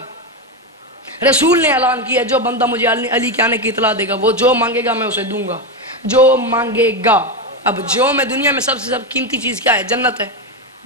رسول نے اعلان کیا، جو بندہ مجھے علی کے آنے کی اطلاع دے گا، وہ جو مانگے گا میں اسے دوں گا۔ جو مانگے گا۔ اب جو میں دنیا میں سب سے سب قیمتی چیز کیا ہے؟ جنت ہے۔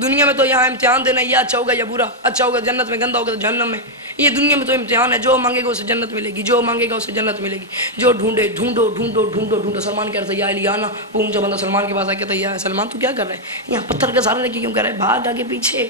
دنیا میں تو یہاں امتحان دینا، یہ اچھا ہوگا یا برا؟ اچھا ہوگا جنت میں، گندا ہوگا تو جہنم میں۔ یہ دنیا میں تو امتحان ہے، جو مانگے گا اسے جنت ملے گی، جو مانگے گا اسے جنت ملے گی۔ جو ڈھونڈے، ڈھونڈو ڈھونڈو ڈھونڈو ڈھونڈو۔ سلمان کہہ رہا تھا، یا علی، آنا۔ پونچا بندہ سلمان کے پاس آ کہتا ہے، یا سلمان، تو کیا کر رہے ہیں یہاں پتھر کا سارا لے کے کیوں کر رہے بھاگ آگے پیچھے۔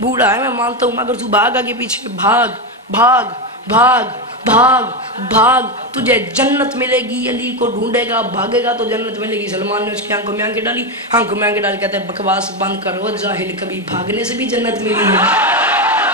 بوڑھا ہے، میں مانتا ہوں اگر تو بھاگ آگے پیچھے۔ بھاگ بھاگ بھاگ بھاگ بھاگ۔ تجھے جنت ملے گی، علی کو ڈھونڈے گا، بھاگے گا، تو جنت ملے گی۔ سلمان نے اس کی آنکھوں میں آنکھیں ڈالی۔ آنکھوں میں آنکھیں ڈال کہتے ہیں بکواس بند کرو، جاہل کبھی بھاگنے سے بھی جنت ملی ہے۔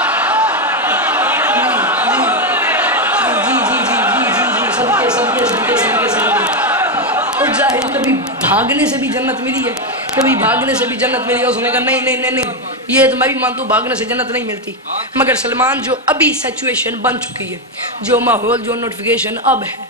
بھاگنے سے بھی جنت ملی ہے۔ کبھی بھاگنے سے بھی جنت ملی ہے۔ اس نے کہا، نہیں نہیں نہیں یہ تو میں بھی مانتا ہوں، بھاگنے سے جنت نہیں ملتی۔ مگر سلمان جو ابھی سیچویشن بن چکی ہے، جو ماحول، جو نوٹیفیکیشن اب ہے،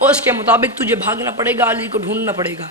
اس کے مطابق تجھے بھاگنا پڑے گا، علی کو ڈھونڈنا پڑے گا۔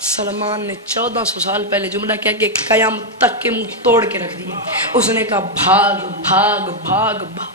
سلمان نے چودہ سو سال پہلے جملہ کیا کہ قیام تک کے منہ توڑ کے رکھ دیا اس نے کہا، بھاگ بھاگ بھاگ بھاگ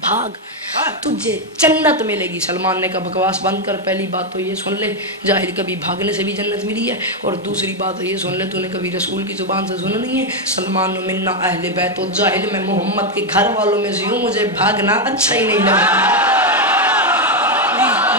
بھاگ۔ تجھے جنت ملے گی۔ سلمان نے کہا، بکواس بند کر، پہلی بات تو یہ سن لے، جاہل کبھی بھاگنے سے بھی جنت ملی ہے۔ اور دوسری بات یہ سن لے، تو نے کبھی رسول کی زبان سے سنا نہیں ہے۔ سلمان منا اہل بیت و جاہل میں محمد کے گھر والوں میں سے ہوں مجھے بھاگنا اچھا ہی نہیں لگا۔ جی،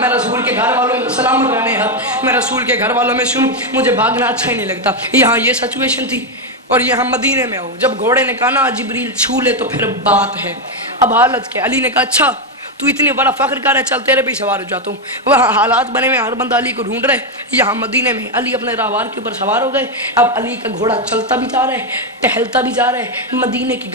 میں رسول کے گھر والوں میں سلام رہنے حق، میں رسول کے گھر والوں میں سن مجھے بھاگنا اچھا ہی نہیں لگتا۔ یہاں یہ سچویشن تھی۔ اور یہ ہم مدینے میں ہو۔ جب گھوڑے نے کہا، نا جبریل چھو لے تو پھر بات ہے۔ اب حالت کے علی نے کہا اچھا تو اتنی بڑا فخر کر رہے چل تیرے بھی سوار ہو جاتا ہوں۔ وہاں حالات بنے ہوئے ہر بندہ علی کو ڈھونڈ رہے یہاں مدینے میں علی اپنے راوار کے اوپر سوار ہو گئے۔ اب علی کا گھوڑا چلتا بھی جا رہا ہے، ٹہلتا بھی جا رہا ہے۔ مدینے کی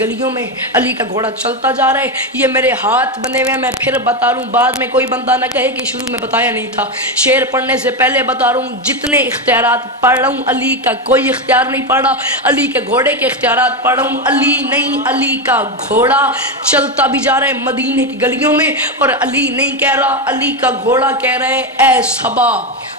گلیوں میں علی کا گھوڑا چلتا جا رہا ہے۔ یہ میرے ہاتھ بنے ہوئے میں پھر بتا رہا ہوں۔ بعد میں کوئی بندہ نہ کہے کہ شروع میں بتایا نہیں تھا۔ شعر پڑھنے سے پہلے بتا رہا ہوں، جتنے اختیارات پڑھ رہا ہوں، علی کا کوئی اختیار نہیں پڑھا علی کے گھوڑے کے اختیارات پڑھ رہا ہوں۔ علی نہیں، علی کا گھوڑا چلتا بھی جا رہا ہے۔ مدینے کی گلیوں میں اور علی نہیں کہہ رہا، علی کا گھوڑا کہہ رہے اے سبا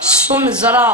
سن ذرا،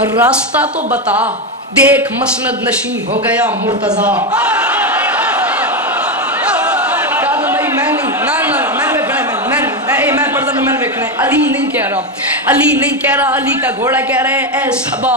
راستہ تو بتا، دیکھ مسند نشین ہو گیا مرتضی۔ علی نہیں کہہ رہا۔ علی نہیں کہہ رہا، علی کا گھوڑا کہہ رہے اے سبا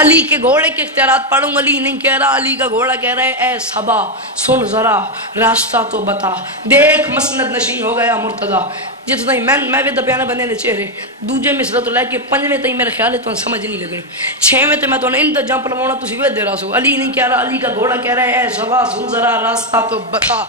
علی کے گھوڑے کے اختیارات پڑھوں، علی نہیں کہہ رہا، علی کا گھوڑا کہہ رہے اے سبا سن ذرا، راستہ تو بتا۔ دیکھ، مسند نشین ہو گیا مرتضی۔ جتو تھی میں میں بھی دپیانا بندے نے چہرے۔ دوجے مصرہ تو لے کے، پنجویں تھی میرے خیال ہے تو سمجھ نہیں لگنی۔ چھویں تے میں تو ان تے جمپ لوانا تسی وے دے رہا سو۔ علی نہیں کہہ رہا، علی کا گھوڑا کہہ رہا ہے، اے سبا سن ذرا، راستہ تو بتا۔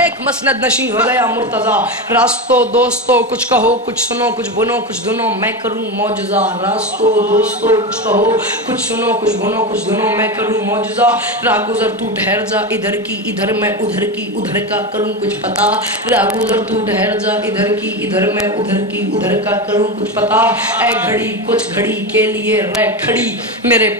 ایک مسند نشین ہو گیا مرتضی۔ راستو دوستو، کچھ کہو، کچھ سنو، کچھ بنو، کچھ دنو، میں کروں موجزہ راستو دوستو، کچھ کہو، کچھ سنو، کچھ بنو، کچھ دنو، میں کروں موجزہ راہ گزر تو ٹھہر جا، ادھر کی، ادھر میں، ادھر کی، ادھر کا کروں کچھ پتا۔ راہ گزر تو ٹھہر جا، ادھر کی، ادھر میں، ادھر کی، ادھر کا کروں کچھ پتا۔ اے گھڑی، کچھ گھڑی کے لیے رہ کھڑی۔ میرے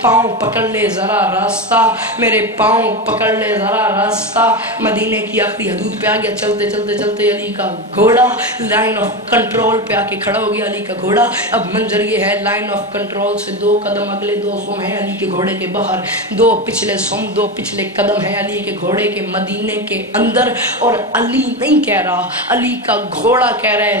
پاؤں پکڑ لے ذرا راستہ۔ میرے پاؤں پکڑ لے ذرا راستہ۔ مدینے کی آخری حدود پہ آگیا چلتے چلتے چلتے علی کا گھوڑا لائن آف کنٹرول پہ آکے کھڑا ہو گیا علی کا گھوڑا۔ اب منظر یہ ہے لائن آف کنٹرول سے دو قدم اگلے دو سوم ہیں علی کے گھوڑے کے باہر۔ دو پچھلے سوم دو پچھلے قدم ہیں علی کے گھوڑے کے مدینے کے اندر۔ اور علی نہیں کہہ رہا، علی کا گھوڑا کہہ رہا ہے،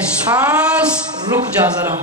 سانس رک جا ذرا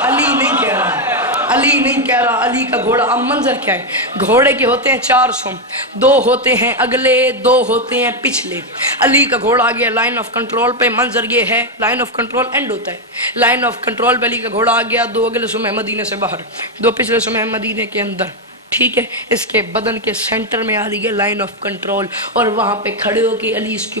علی نہیں کہہ رہا علی نہیں کہہ رہا، علی کا گھوڑا اب منظر کیا ہے؟ گھوڑے کے ہوتے ہیں چار سم، دو ہوتے ہیں اگلے، دو ہوتے ہیں پچھلے۔ علی کا گھوڑا آ گیا لائن آف کنٹرول پہ منظر یہ ہے لائن آف کنٹرول اینڈ ہوتا ہے۔ لائن آف کنٹرول پہ علی کا گھوڑا آ گیا دو اگلے سمے مدینے سے باہر، دو پچھلے سمے مدینے کے اندر۔ ٹھیک ہے، اس کے بدن کے سینٹر میں آ رہی ہے لائن آف کنٹرول اور وہاں پہ کھڑے ہو کے علی اس کے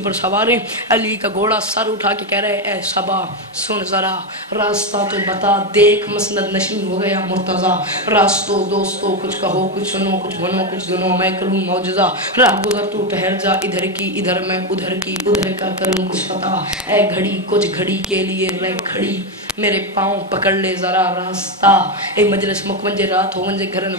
اوپر سوارے۔ علی کا گھوڑا سر اٹھا کے کہہ رہے اے سبا سن ذرا، راستہ تو بتا، دیکھ مسند نشین ہو گیا مرتضی۔ راستو، دوستو، کچھ کہو، کچھ سنو، کچھ بنو، کچھ دنو میں کروں معجزہ۔ راہ گزر تو ٹہر جا، ادھر کی، ادھر میں، ادھر کی، ادھر کا کروں کچھ پتا۔ اے گھڑی، کچھ گھڑی کے لیے رہ کھڑی۔ میرے پاؤں پکڑ لے ذرا راستہ۔ اے مجلس مک ونجے رات ہو ونجے گھرن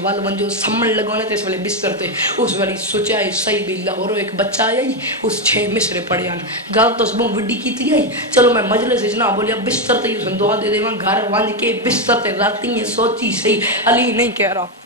وال ونجو سمن لگونے تے اس والے بستر تے۔ اس والی سوچائی صحیح بھی لاہورو ایک بچہ آیا ہی اس چھے مصرے پڑے آن گال تو سبوں وڈی کی تھی آئی چلو میں مجلس اجنا بولیا، بستر تے اس دعا دے دے وہاں گھر وانج کے بستر تے راتی ہیں سوچی صحیح علی نہیں کہہ رہا۔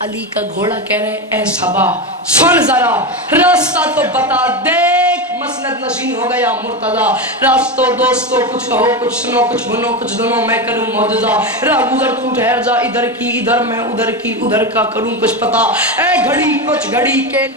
علی کا گھوڑا کہہ رہے اے سبا سن ذرا، راستہ تو بتا، دیکھ، مسند نشین ہو گیا، مرتضی۔ راستو، دوستو، کچھ کہو، کچھ سنو، کچھ بنو کچھ دنو میں کروں معجزہ۔ راہ گزر تو ٹھہر جا، ادھر کی، ادھر میں، ادھر کی، ادھر کا کروں کچھ پتا۔ اے گھڑی، کچھ گھڑی کے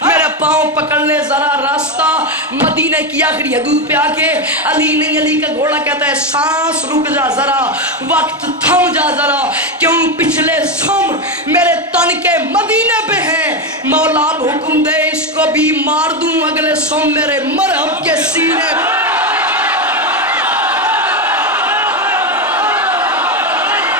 میرے پاؤں پکڑ لے ذرا راستہ۔ مدینہ کی آخری حدود پہ آکے علی نہیں، علی کا گھوڑا کہتا ہے، سانس رک جا ذرا، وقت تھم جا ذرا۔ کیوں؟ پچھلے سو سم میرے تن کے مدینے پہ ہیں مولا حکم دے، اس کو بھی مار دوں، اگلے سو میرے مرحب کے سینے پہ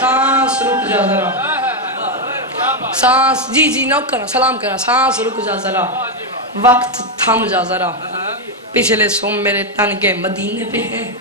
سانس رک جا ذرا سانس جی جی نوک کرنا، سلام کرنا سانس رک جا ذرا۔ وقت تھم جا ذرا۔ پچھلے سوم میرے تن کے مدینے پہ ہیں۔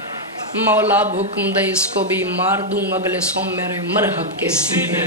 مولا حکم دے، اس کو بھی مار دوں۔ اگلے سوم میرے مرحب کے سینے۔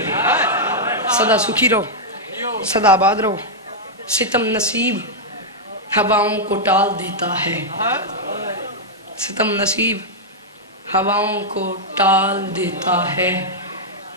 صدا سکھی رہو، صدا آباد رہو۔ ستم نصیب ہواؤں کو ٹال دیتا ہے۔ ستم نصیب ہواؤں کو ٹال دیتا ہے۔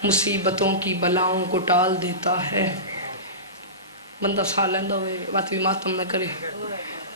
مصیبتوں کی بلاؤں کو ٹال دیتا ہے۔ بندہ سا لیندہ ہوئے بات بھی ماتم نہ کرے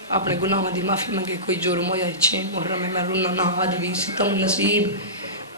اپنے گناہ دی معافی منگے کوئی جرم ہویا چھین محرم میں رونا نہ آج بھی ستم نصیب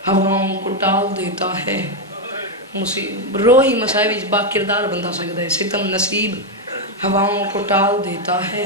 ہواؤں کو ٹال دیتا ہے مصیب روحی مسائب با کردار بندہ سکتا ہے ستم نصیب ہواؤں کو ٹال دیتا ہے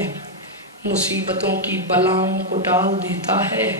مصیبتوں کی بلاؤں کو ٹال دیتا ہے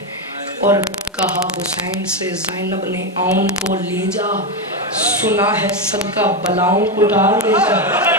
اور کہا حسین سے زینب نے آن کو لے جا سنا ہے صدقہ بلاؤں کو ڈال لے جا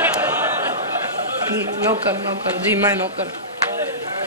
نوکر نوکر جی میں نوکر۔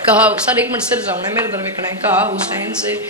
کہا، سر، ایک منٹ سر جاؤں میرے در میں ہے۔ کہا، حسین سے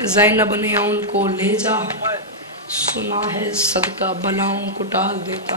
زینب نے آن کو لے جا۔ سنا ہے، صدقہ بلاؤں کو ڈال دیتا۔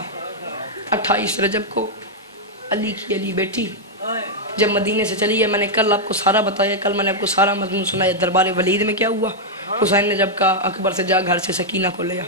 اٹھائیس رجب کو علی کی علی بیٹی۔ جب مدینے سے چلی ہے، میں نے کل آپ کو سارا بتایا۔ کل میں نے آپ کو سارا مضمون سنایا۔ دربار ولید میں کیا ہوا؟ حسین نے جب کہا، اکبر سے جا گھر سے سکینہ کو لیا۔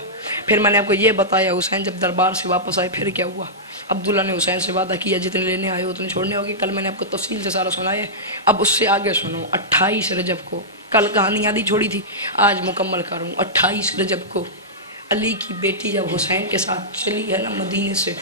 پھر میں نے آپ کو یہ بتایا، حسین جب دربار سے واپس آئے، پھر کیا ہوا؟ عبداللہ نے حسین سے وعدہ کیا، جتنے لینے آئے اتنے چھوڑنے ہوگی۔ کل میں نے آپ کو تفصیل سے سارا سنایا اب اس سے آگے سنو۔ اٹھائیس رجب کو، کل کہانی آدھی چھوڑی تھی، آج مکمل کروں۔ اٹھائیس رجب کو علی کی بیٹی جب حسین کے ساتھ چلی ہے نا مدینے سے،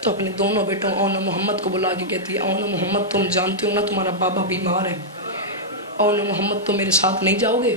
تو اپنے دونوں بیٹوں اون محمد کو بلا کے کہتی ہے، اون محمد تم جانتے ہو نا تمہارا بابا بیمار ہے۔ اون محمد تم میرے ساتھ نہیں جاؤ گے؟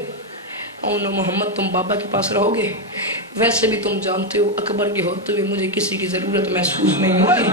اون محمد، تم بابا کے پاس رہو گے ویسے بھی تم جانتے ہو، اکبر کے ہوتے ہوئے مجھے کسی کی ضرورت محسوس نہیں ہوتی۔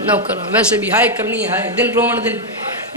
نہ ویسے بھی ہائے کرنی ہائے، دن رومن دن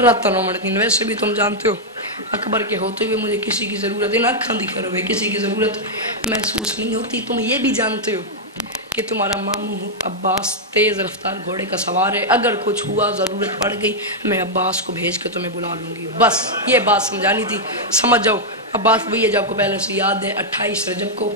رات رومن دن، ویسے بھی تم جانتے ہو۔ اکبر کے ہوتے ہوئے مجھے کسی کی ضرورت نہ اکھاں دکھا رہے کسی کی ضرورت محسوس نہیں ہوتی۔ تم یہ بھی جانتے ہو کہ تمہارا مامو عباس تیز رفتار گھوڑے کا سوار ہے۔ اگر کچھ ہوا، ضرورت پڑ گئی، میں عباس کو بھیج کے تمہیں بلا لوں گی۔ بس، یہ بات سمجھانی تھی۔ سمجھ جاؤ عباس بھئی جب کو پہلے سے یاد ہے، اٹھائیس رجب کو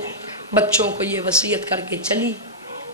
بچوں کو یہ وسیعت کر کے چلی۔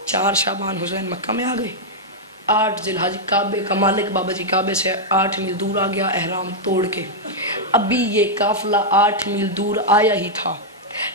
چار شابان حسین مکہ میں آ گئے۔ آٹھ ذی الحج کعبے کا مالک بابا جی کعبے سے آٹھ میل دور آ گیا احرام توڑ کے۔ ابھی یہ قافلہ آٹھ میل دور آیا ہی تھا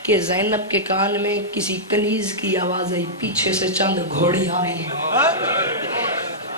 کہ زینب کے کان میں کسی کنیز کی آواز آئی۔ پیچھے سے چند گھوڑی آ رہی ہیں۔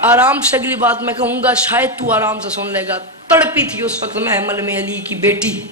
آرام سے اگلی بات میں کہوں گا، شاید تو آرام سے سن لے گا۔ تڑپی تھی اس وقت محمل میں علی کی بیٹی۔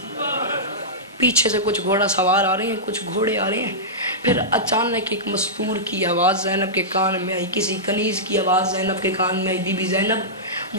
پیچھے سے کچھ گھوڑا سوار آ رہے ہیں، کچھ گھوڑے آ رہے ہیں۔ پھر اچانک ایک مستور کی آواز، زینب کے کان میں آئی۔ کسی کنیز کی آواز، زینب کے کان میں آئی۔ بی بی زینب،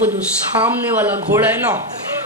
وہ جو سامنے والا گھوڑا ہے نا،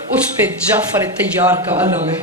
اس پہ جعفر تیار کا علم ہے۔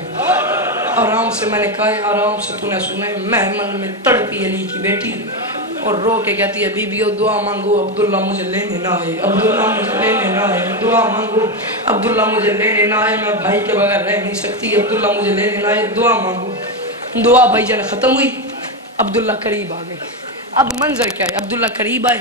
آرام سے میں نے کہا، آرام سے تو نے سنے محمل میں تڑپی علی کی بیٹی۔ اور رو کے کہتی ہے بی بیو دعا مانگو، عبداللہ مجھے لینے نہ آئے، عبداللہ مجھے لینے نہ آئے دعا مانگو، عبداللہ مجھے لینے نہ آئے، میں بھائی کے بغیر رہ نہیں سکتی، عبداللہ مجھے لینے نہ آئے، دعا مانگو. دعا بھائی جان ختم ہوئی، عبداللہ قریب آ گئے۔ اب منظر کیا ہے؟ عبداللہ قریب آئے،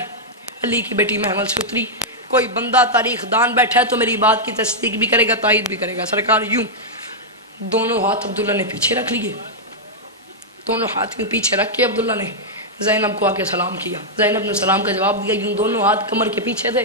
علی کی بیٹی محمل سے اتری کوئی بندہ تاریخ دان بیٹھا ہے تو میری بات کی تصدیق بھی کرے گا، تائید بھی کرے گا، سرکار یوں دونوں ہاتھ عبداللہ نے پیچھے رکھ لیے۔ دونوں ہاتھ میں پیچھے رکھ کے عبداللہ نے زینب کو آ کے سلام کیا۔ زینب نے سلام کا جواب دیا، یوں دونوں ہاتھ کمر کے پیچھے تھے۔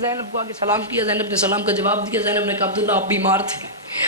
زینب کو آگے سلام کیا، زینب نے سلام کا جواب دیا۔ زینب نے کہا، عبداللہ، آپ بیمار تھے۔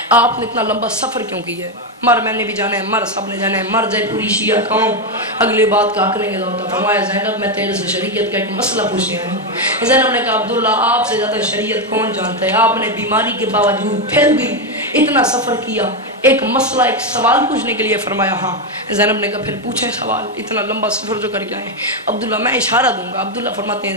آپ نے اتنا لمبا سفر کیوں کیا ہے؟ مر، میں نے بھی جانا ہے۔ مر، سب نے جانا ہے۔ مر، جائے پوری شیعہ قوم۔ اگلی بات کا کریں گے تو فرمایا، زینب، میں تیرے سے شریعت کا ایک مسئلہ پوچھنے آیا ہوں۔ زینب نے کہا، عبداللہ، آپ سے زیادہ شریعت کون جانتا ہے؟ آپ نے بیماری کے باوجود پھر بھی اتنا سفر کیا۔ ایک مسئلہ، ایک سوال پوچھنے کے لیے فرمایا ہاں۔ زینب نے کہا، پھر پوچھیں سوال، اتنا لمبا سفر جو کر کے آئے عبداللہ، میں اشارہ دوں گا۔ عبداللہ فرماتے ہیں،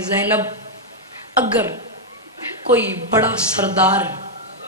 زینب، اگر کوئی بڑا سردار،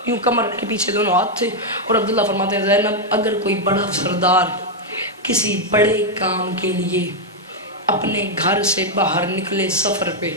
یوں کمر کے پیچھے دونوں ہاتھ تھے، اور عبداللہ فرماتے ہیں، زینب، اگر کوئی بڑا سردار کسی بڑے کام کے لیے اپنے گھر سے باہر نکلے سفر پہ۔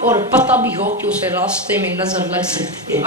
اور پتہ بھی ہو کہ اسے راستے میں نظر لگ سکتی ہے۔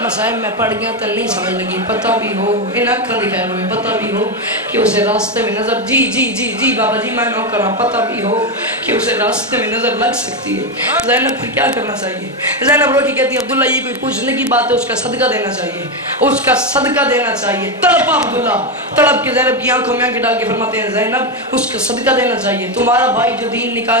مسائل میں پڑھ گیا تو نہیں سمجھ لگی۔ پتہ بھی ہو ان اکھا ہوئے پتہ بھی ہو کہ اسے راستے میں نظر جی جی جی جی بابا جی میں نو کرا پتہ بھی ہو کہ اسے راستے میں نظر لگ سکتی ہے۔ زینب پھر کیا کرنا چاہیے؟ زینب روکی کہتی ہے عبداللہ یہ کوئی پوچھنے کی بات ہے اس کا صدقہ دینا چاہیے۔ اس کا صدقہ دینا چاہیے۔ تڑپا عبداللہ۔ تڑپ کے زینب کی آنکھوں میں آنکھ ڈال کے فرماتے ہیں زینب اس کا صدقہ دینا چاہیے۔ تمہارا بھائی جو دین نکال،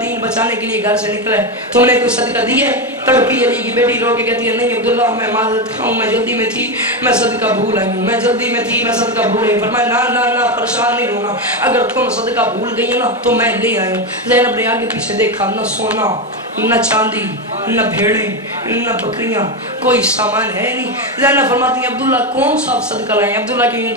دین بچانے کے لیے گھر سے نکلا ہے، تم نے کوئی صدقہ دی ہے؟ تڑپی علی کی بیٹی رو کے کہتی ہے، نہیں عبداللہ، میں معذرت کھاؤں میں جلدی میں تھی، میں صدقہ بھول آئی ہوں، میں جلدی میں تھی، میں صدقہ بھول آئی فرمایا، نہ نہ نہ، پریشان نہیں ہونا۔ اگر تم صدقہ بھول گئی نا، تو میں لے آئی ہوں۔ زینب نے آگے پیچھے دیکھا، نہ سونا۔ نہ چاندی، نہ بھیڑیں، نہ بکریاں، کوئی سامان ہے نہیں۔ زینب فرماتی ہیں، عبداللہ کون سا آپ صدقہ لائیں؟ عبداللہ کے ان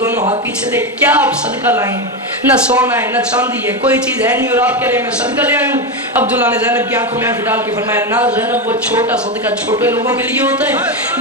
دونوں ہاتھ پیچھے دیکھ، کیا آپ صدقہ لائیں؟ نہ سونا ہے، نہ چاندی ہے، کوئی چیز ہے نہیں۔ اور آپ کہہ رہے ہیں، میں صدقہ لے آئی ہوں۔ عبداللہ نے زینب کی آنکھوں میں آنکھ ڈال کے فرمایا، نہ زینب، وہ چھوٹا صدقہ چھوٹے لوگوں کے لیے ہوتا ہے،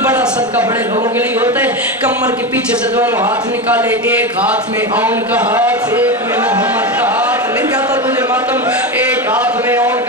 بڑا صدقہ بڑے لوگوں کے لیے ہوتا ہے۔ کمر کے پیچھے سے دونوں ہاتھ نکالے، ایک ہاتھ میں آن کا ہاتھ، ایک میں محمد کا ہاتھ نہیں جاتا تجھے ماتم، ایک ہاتھ میں آن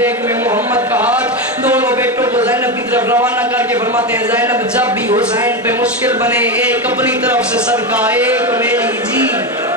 ایک میں محمد کا ہاتھ دونوں بیٹوں کو زینب کی طرف روانہ کر کے فرماتے ہیں، زینب، جب بھی حسین پہ مشکل بنے، ایک اپنی طرف سے صدقہ ایک میری جی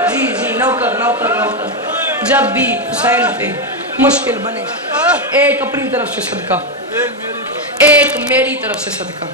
جی جی نوکر نوکر نوکر۔ جب بھی حسین پہ مشکل بنے، ایک اپنی طرف سے صدقہ۔ ایک میری طرف سے صدقہ۔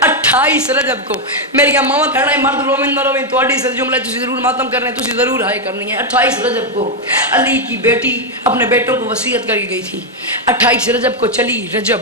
اٹھائیس رجب کو میری کیا ماما کہنا ہے، مرد رومن نہ رومن، تو اڈی سے جملہ تسی ضرور ماتم کرنے، تسی ضرور ہائے کرنی ہے۔ اٹھائیس رجب کو علی کی بیٹی اپنے بیٹوں کو وسیعت کر گئی تھی۔ اٹھائیس رجب کو چلی رجب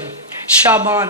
شابان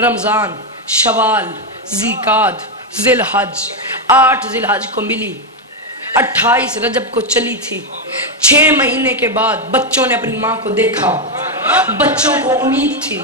رمضان، شوال زیقاد ذل آٹھ ذل کو ملی۔ اٹھائیس رجب کو چلی تھی۔ چھ مہینے کے بعد بچوں نے اپنی ماں کو دیکھا۔ بچوں کو امید تھی۔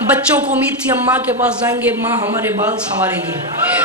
بچوں کو امید تھی ہم ماں کے پاس جائیں گے، ماں ہمارے بال سنوارے گی۔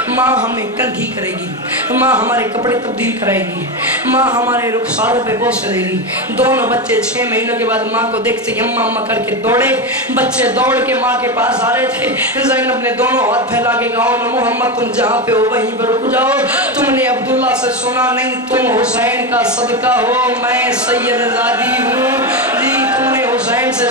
ماں ہمیں کنگھی کرے گی۔ ماں ہمارے کپڑے تبدیل کرائے گی۔ ماں ہمارے رخساروں پہ بوس کرے گی۔ دونوں بچے چھ مہینوں کے بعد ماں کو دیکھتے اماں اماں کر کے دوڑے۔ بچے دوڑ کے ماں کے پاس آ رہے تھے۔ زینب نے دونوں ہاتھ پھیلا کے کہا محمد، تم جہاں پہ ہو وہیں پہ رک جاؤ۔ تم نے عبداللہ سے سنا نہیں، تم حسین کا صدقہ ہو، میں سید زادی ہوں جی تم نے حسین سے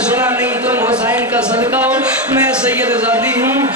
سنا نہیں تم حسین کا صدقہ ہو میں سید زادی ہوں۔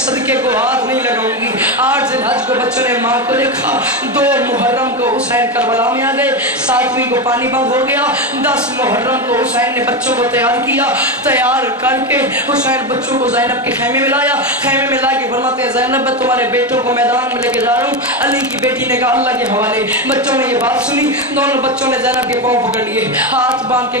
صدقے کو ہاتھ نہیں لگاؤں گی۔ آٹھ دن حج کو بچوں نے ماں کو دیکھا، دو محرم کو حسین کربلا میں آ گئے، ساتویں کو پانی بند ہو گیا، دس محرم کو حسین نے بچوں کو تیار کیا، تیار کر کے حسین بچوں کو زینب کے خیمے میں لایا۔ خیمے میں لا کے فرماتے ہیں، زینب، میں تمہارے بیٹوں کو میدان میں لے کے جا رہا ہوں۔ علی کی بیٹی نے کہا، اللہ کے حوالے۔ بچوں نے یہ بات سنی، دونوں بچوں نے زینب کے پاؤں پکڑ لیے۔ ہاتھ باندھ کے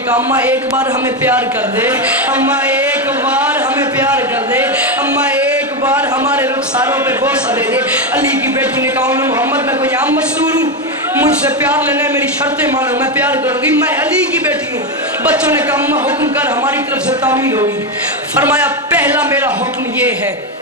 کہا، اماں، ایک بار ہمیں پیار کر دے۔ اماں، ایک بار ہمیں پیار کر دے۔ اماں، ایک بار ہمارے رخساروں پہ بوسہ دے دے۔ علی کی بیٹی نے کہا محمد میں کوئی عام مزدور ہوں؟ مجھ سے پیار لینے میری شرطیں مانو، میں پیار کروں گی۔ میں علی کی بیٹی ہوں۔ بچوں نے کہا، اماں، حکم کر، ہماری طرف سے تعمیر ہوگی۔ فرمایا، پہلا میرا حکم یہ ہے،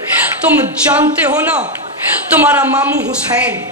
تم جانتے ہو نا، تمہارا مامو حسین،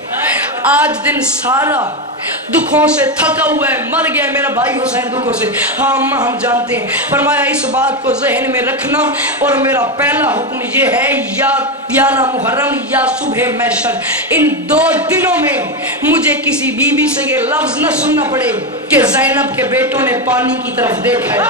آج دن سارا دکھوں سے تھکا ہوا ہے، مر گیا میرا بھائی حسین دکھوں سے۔ ہاں اماں ہم جانتے ہیں۔ فرمایا، اس بات کو ذہن میں رکھنا۔ اور میرا پہلا حکم یہ ہے، یا گیارہ محرم یا صبح محشر۔ ان دو دنوں میں مجھے کسی بی بی سے یہ لفظ نہ سننا پڑے کہ زینب کے بیٹوں نے پانی کی طرف دیکھا ہے۔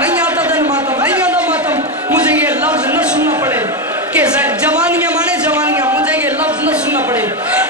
نہیں آتا دن ماتم نہیں آتا ماتم مجھے یہ لفظ نہ سننا پڑے کہ جوانیاں مانے جوانیاں مجھے یہ لفظ نہ سننا پڑے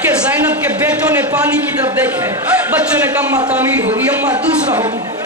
کہ زینب کے بیٹوں نے پانی کی طرف دیکھے بچوں نے کہا اماں تعمیر ہوگی، اماں دوسرا ہوگی۔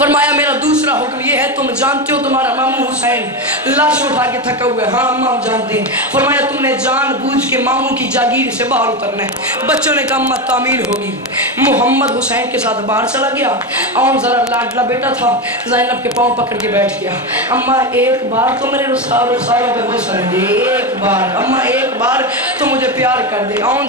فرمایا، میرا دوسرا حکم یہ ہے، تم جانتے ہو تمہارا مامو حسین لاش اٹھا کے تھکا ہوئے ہاں اماں جانتے ہیں۔ فرمایا، تم نے جان بوجھ کے مامو کی جاگیر سے باہر اترنا ہے۔ بچوں نے کہا اماں تعمیر ہوگی۔ محمد حسین کے ساتھ باہر چلا گیا۔ اور ذرا لاڈلا بیٹا تھا، زینب کے پاؤں پکڑ کے بیٹھ گیا۔ اماں ایک بار تو میرے رسال رسالوں پہ غصہ دے۔ ایک بار۔ اماں ایک بار تو مجھے پیار کر دے۔ اون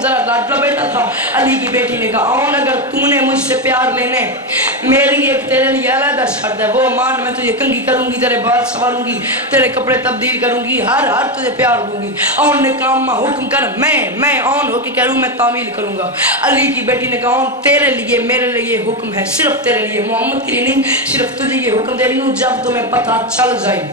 ذرا لاڈلا بیٹا تھا، علی کی بیٹی نے کہا اون اگر تو نے مجھ سے پیار لینے، میری ایک تیرے لیے علیحدہ شرط ہے۔ وہ مان میں تجھے کنگی کروں گی، تیرے بال سواروں گی، تیرے کپڑے تبدیل کروں گی، ہر ہر تجھے پیار دوں گی۔ اون نے کہا، اماں حکم کر، میں میں اون ہو کے کہہ رہوں میں تعمیل کروں گا۔ علی کی بیٹی نے کہا، اون تیرے لیے، میرے لیے حکم ہے، صرف تیرے لیے، محمد کے لیے نہیں، صرف تجھے یہ حکم دے رہی ہوں۔ جب تمہیں پتہ چل جائے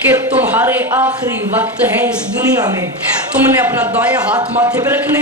کہ تمہارے آخری وقت ہیں اس دنیا میں، تم نے اپنا دائیں ہاتھ ماتھے پہ رکھنے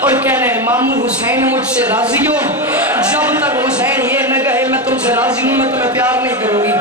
اور کہنے مامو حسین مجھ سے راضی ہو۔ جب تک حسین یہ سے راضی ہوں میں تمہیں پیار نہیں کروں گی۔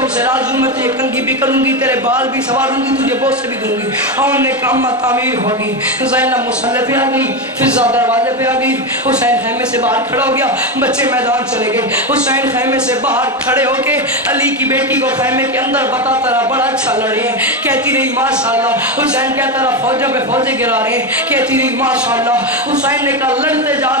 تم سے راضی ہوں میں تجھے کنگی بھی کروں گی، تیرے بال بھی سواروں گی، تجھے بہت سے بھی دوں گی۔ اور نے کامہ تعمیر ہوگی، زینب مسلح پہ آ گئی فضا دروازے پہ آ گئی حسین خیمے سے باہر کھڑا ہو گیا، بچے میدان چلے گئے۔ حسین خیمے سے باہر کھڑے ہو کے علی کی بیٹی کو خیمے کے اندر بتاتا رہا بڑا اچھا لڑے ہیں۔ کہتی رہی، ماشاءاللہ، حسین کہتا رہا، فوجوں پہ فوجیں گرا رہے ہیں۔ کہتی رہی، ماشاءاللہ، حسین نے کہا، لڑتے جا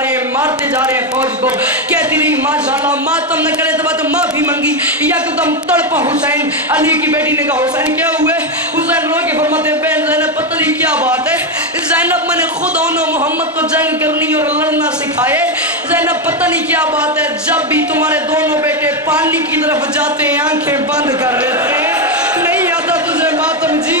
رہے ہیں، مارتے جا رہے ہیں فوج کو۔ کہتی رہی، ماشاءاللہ، ماتم نہ کرے تو بات معافی منگی۔ یکدم تڑپ تڑپا حسین علی کی بیٹی نے کہا، حسین کیا ہوئے؟ حسین رو کے فرماتے ہیں، بہن زینب پتہ نہیں کیا بات ہے؟ زینب میں نے خود انہوں محمد کو جنگ کرنی اور لڑنا سکھائے۔ زینب پتہ نہیں کیا بات ہے؟ جب بھی تمہارے دونوں بیٹے پانی کی طرف جاتے ہیں، آنکھیں بند کر لیتے ہیں۔ نہیں آتا تجھے ماتم۔ جی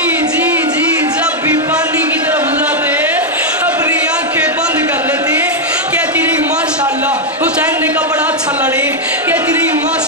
جی جی جب بھی پانی کی طرف جاتے ہیں، اپنی آنکھیں بند کر لیتے ہیں۔ کہتی رہی، ماشاءاللہ، حسین نے کہا، بڑا اچھا لڑے۔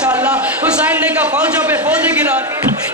ماشاءاللہ حسین نے کہا فوجوں پہ فوجیں گرا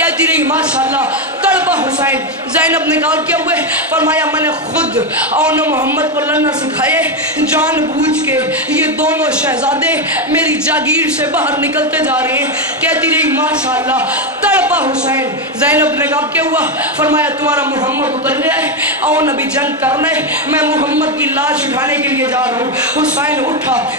کہتی رہی، ماشاءاللہ تڑپا حسین. زینب نے کہا کیا ہوئے، فرمایا، میں نے خود اون محمد کو لڑنا سکھائے، جان بوجھ کے یہ دونوں شہزادے میری جاگیر سے باہر نکلتے جا رہے ہیں. کہتی رہی، ماشاءاللہ تڑپا حسین. زینب نے کہا، کیا ہوا؟ فرمایا، تمہارا محمد اتر گیا ہے، اون ابھی جنگ کرنا ہے، میں محمد کی لاش اٹھانے کے لیے جا رہا ہوں. حسین اٹھا،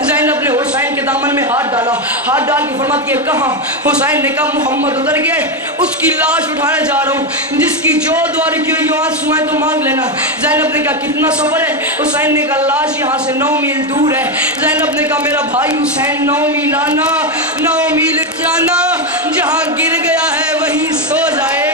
زینب نے حسین کے دامن میں ہاتھ ڈالا، ہاتھ ڈال کے فرماتی ہے کہاں؟ حسین نے کہا، محمد اتر گئے اس کی لاش اٹھانے جا رہا ہوں، جس کی جو دواری کی ہوئی آنسو ہے تو مانگ لینا۔ زینب نے کہا، کتنا سفر ہے، حسین نے کہا، لاش یہاں سے نو میل دور ہے۔ زینب نے کہا، میرا بھائی حسین نو میل آنا، نو میل جانا جہاں گر گیا ہے، وہیں سو جائے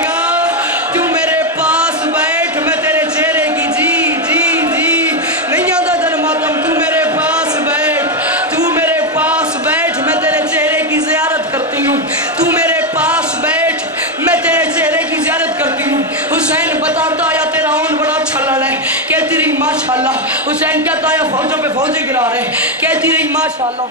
رہے کہتی رہی ماشاءاللہ۔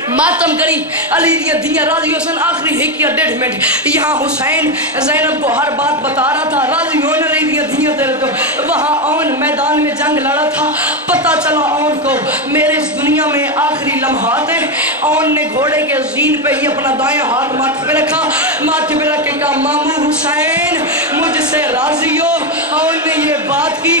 ماتم کری۔ علی دیا دیا راضی حسین آخری ایک یا ڈیڑھ منٹ۔ یہاں حسین زینب کو ہر بات بتا رہا تھا، راضی ہونے رہی دیا دیا دیر تو وہاں اون میدان میں جنگ لڑا تھا۔ پتا چلا اون کو، میرے اس دنیا میں آخری لمحات ہیں۔ اون نے گھوڑے کے زین پہ ہی اپنا دائیں ہاتھ ماتھے پہ رکھا۔ ماتھے پہ رکھ کے کہا، مامو حسین، مجھ سے راضی ہو۔ اون نے یہ بات کی۔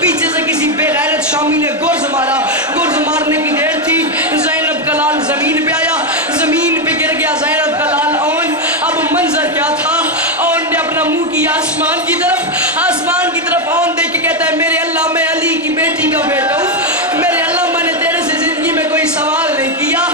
پیچھے سے کسی بے غیرت شامی نے گرز مارا گرز مارنے کی دیر تھی زینب کا لال زمین پہ آیا زمین پہ گر گیا زینب کا لال اون اب منظر کیا تھا اون نے اپنا منہ کی آسمان کی طرف، آسمان کی طرف اون دیکھ کے کہتا ہے، میرے اللہ، میں علی کی بیٹی کا بیٹا ہوں۔ میرے اللہ، میں نے تیرے سے زندگی میں کوئی سوال نہیں کیا۔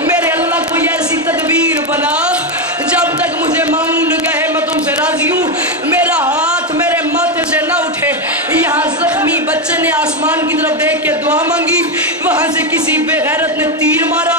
میرے اللہ، کوئی ایسی تدبیر بنا جب تک مجھے مامون کہے میں تم سے راضی ہوں۔ میرا ہاتھ میرے ماتھے سے نہ اٹھے۔ یہاں زخمی بچے نے آسمان کی طرف دیکھ کے دعا مانگی۔ وہاں سے کسی بے غیرت نے تیر مارا۔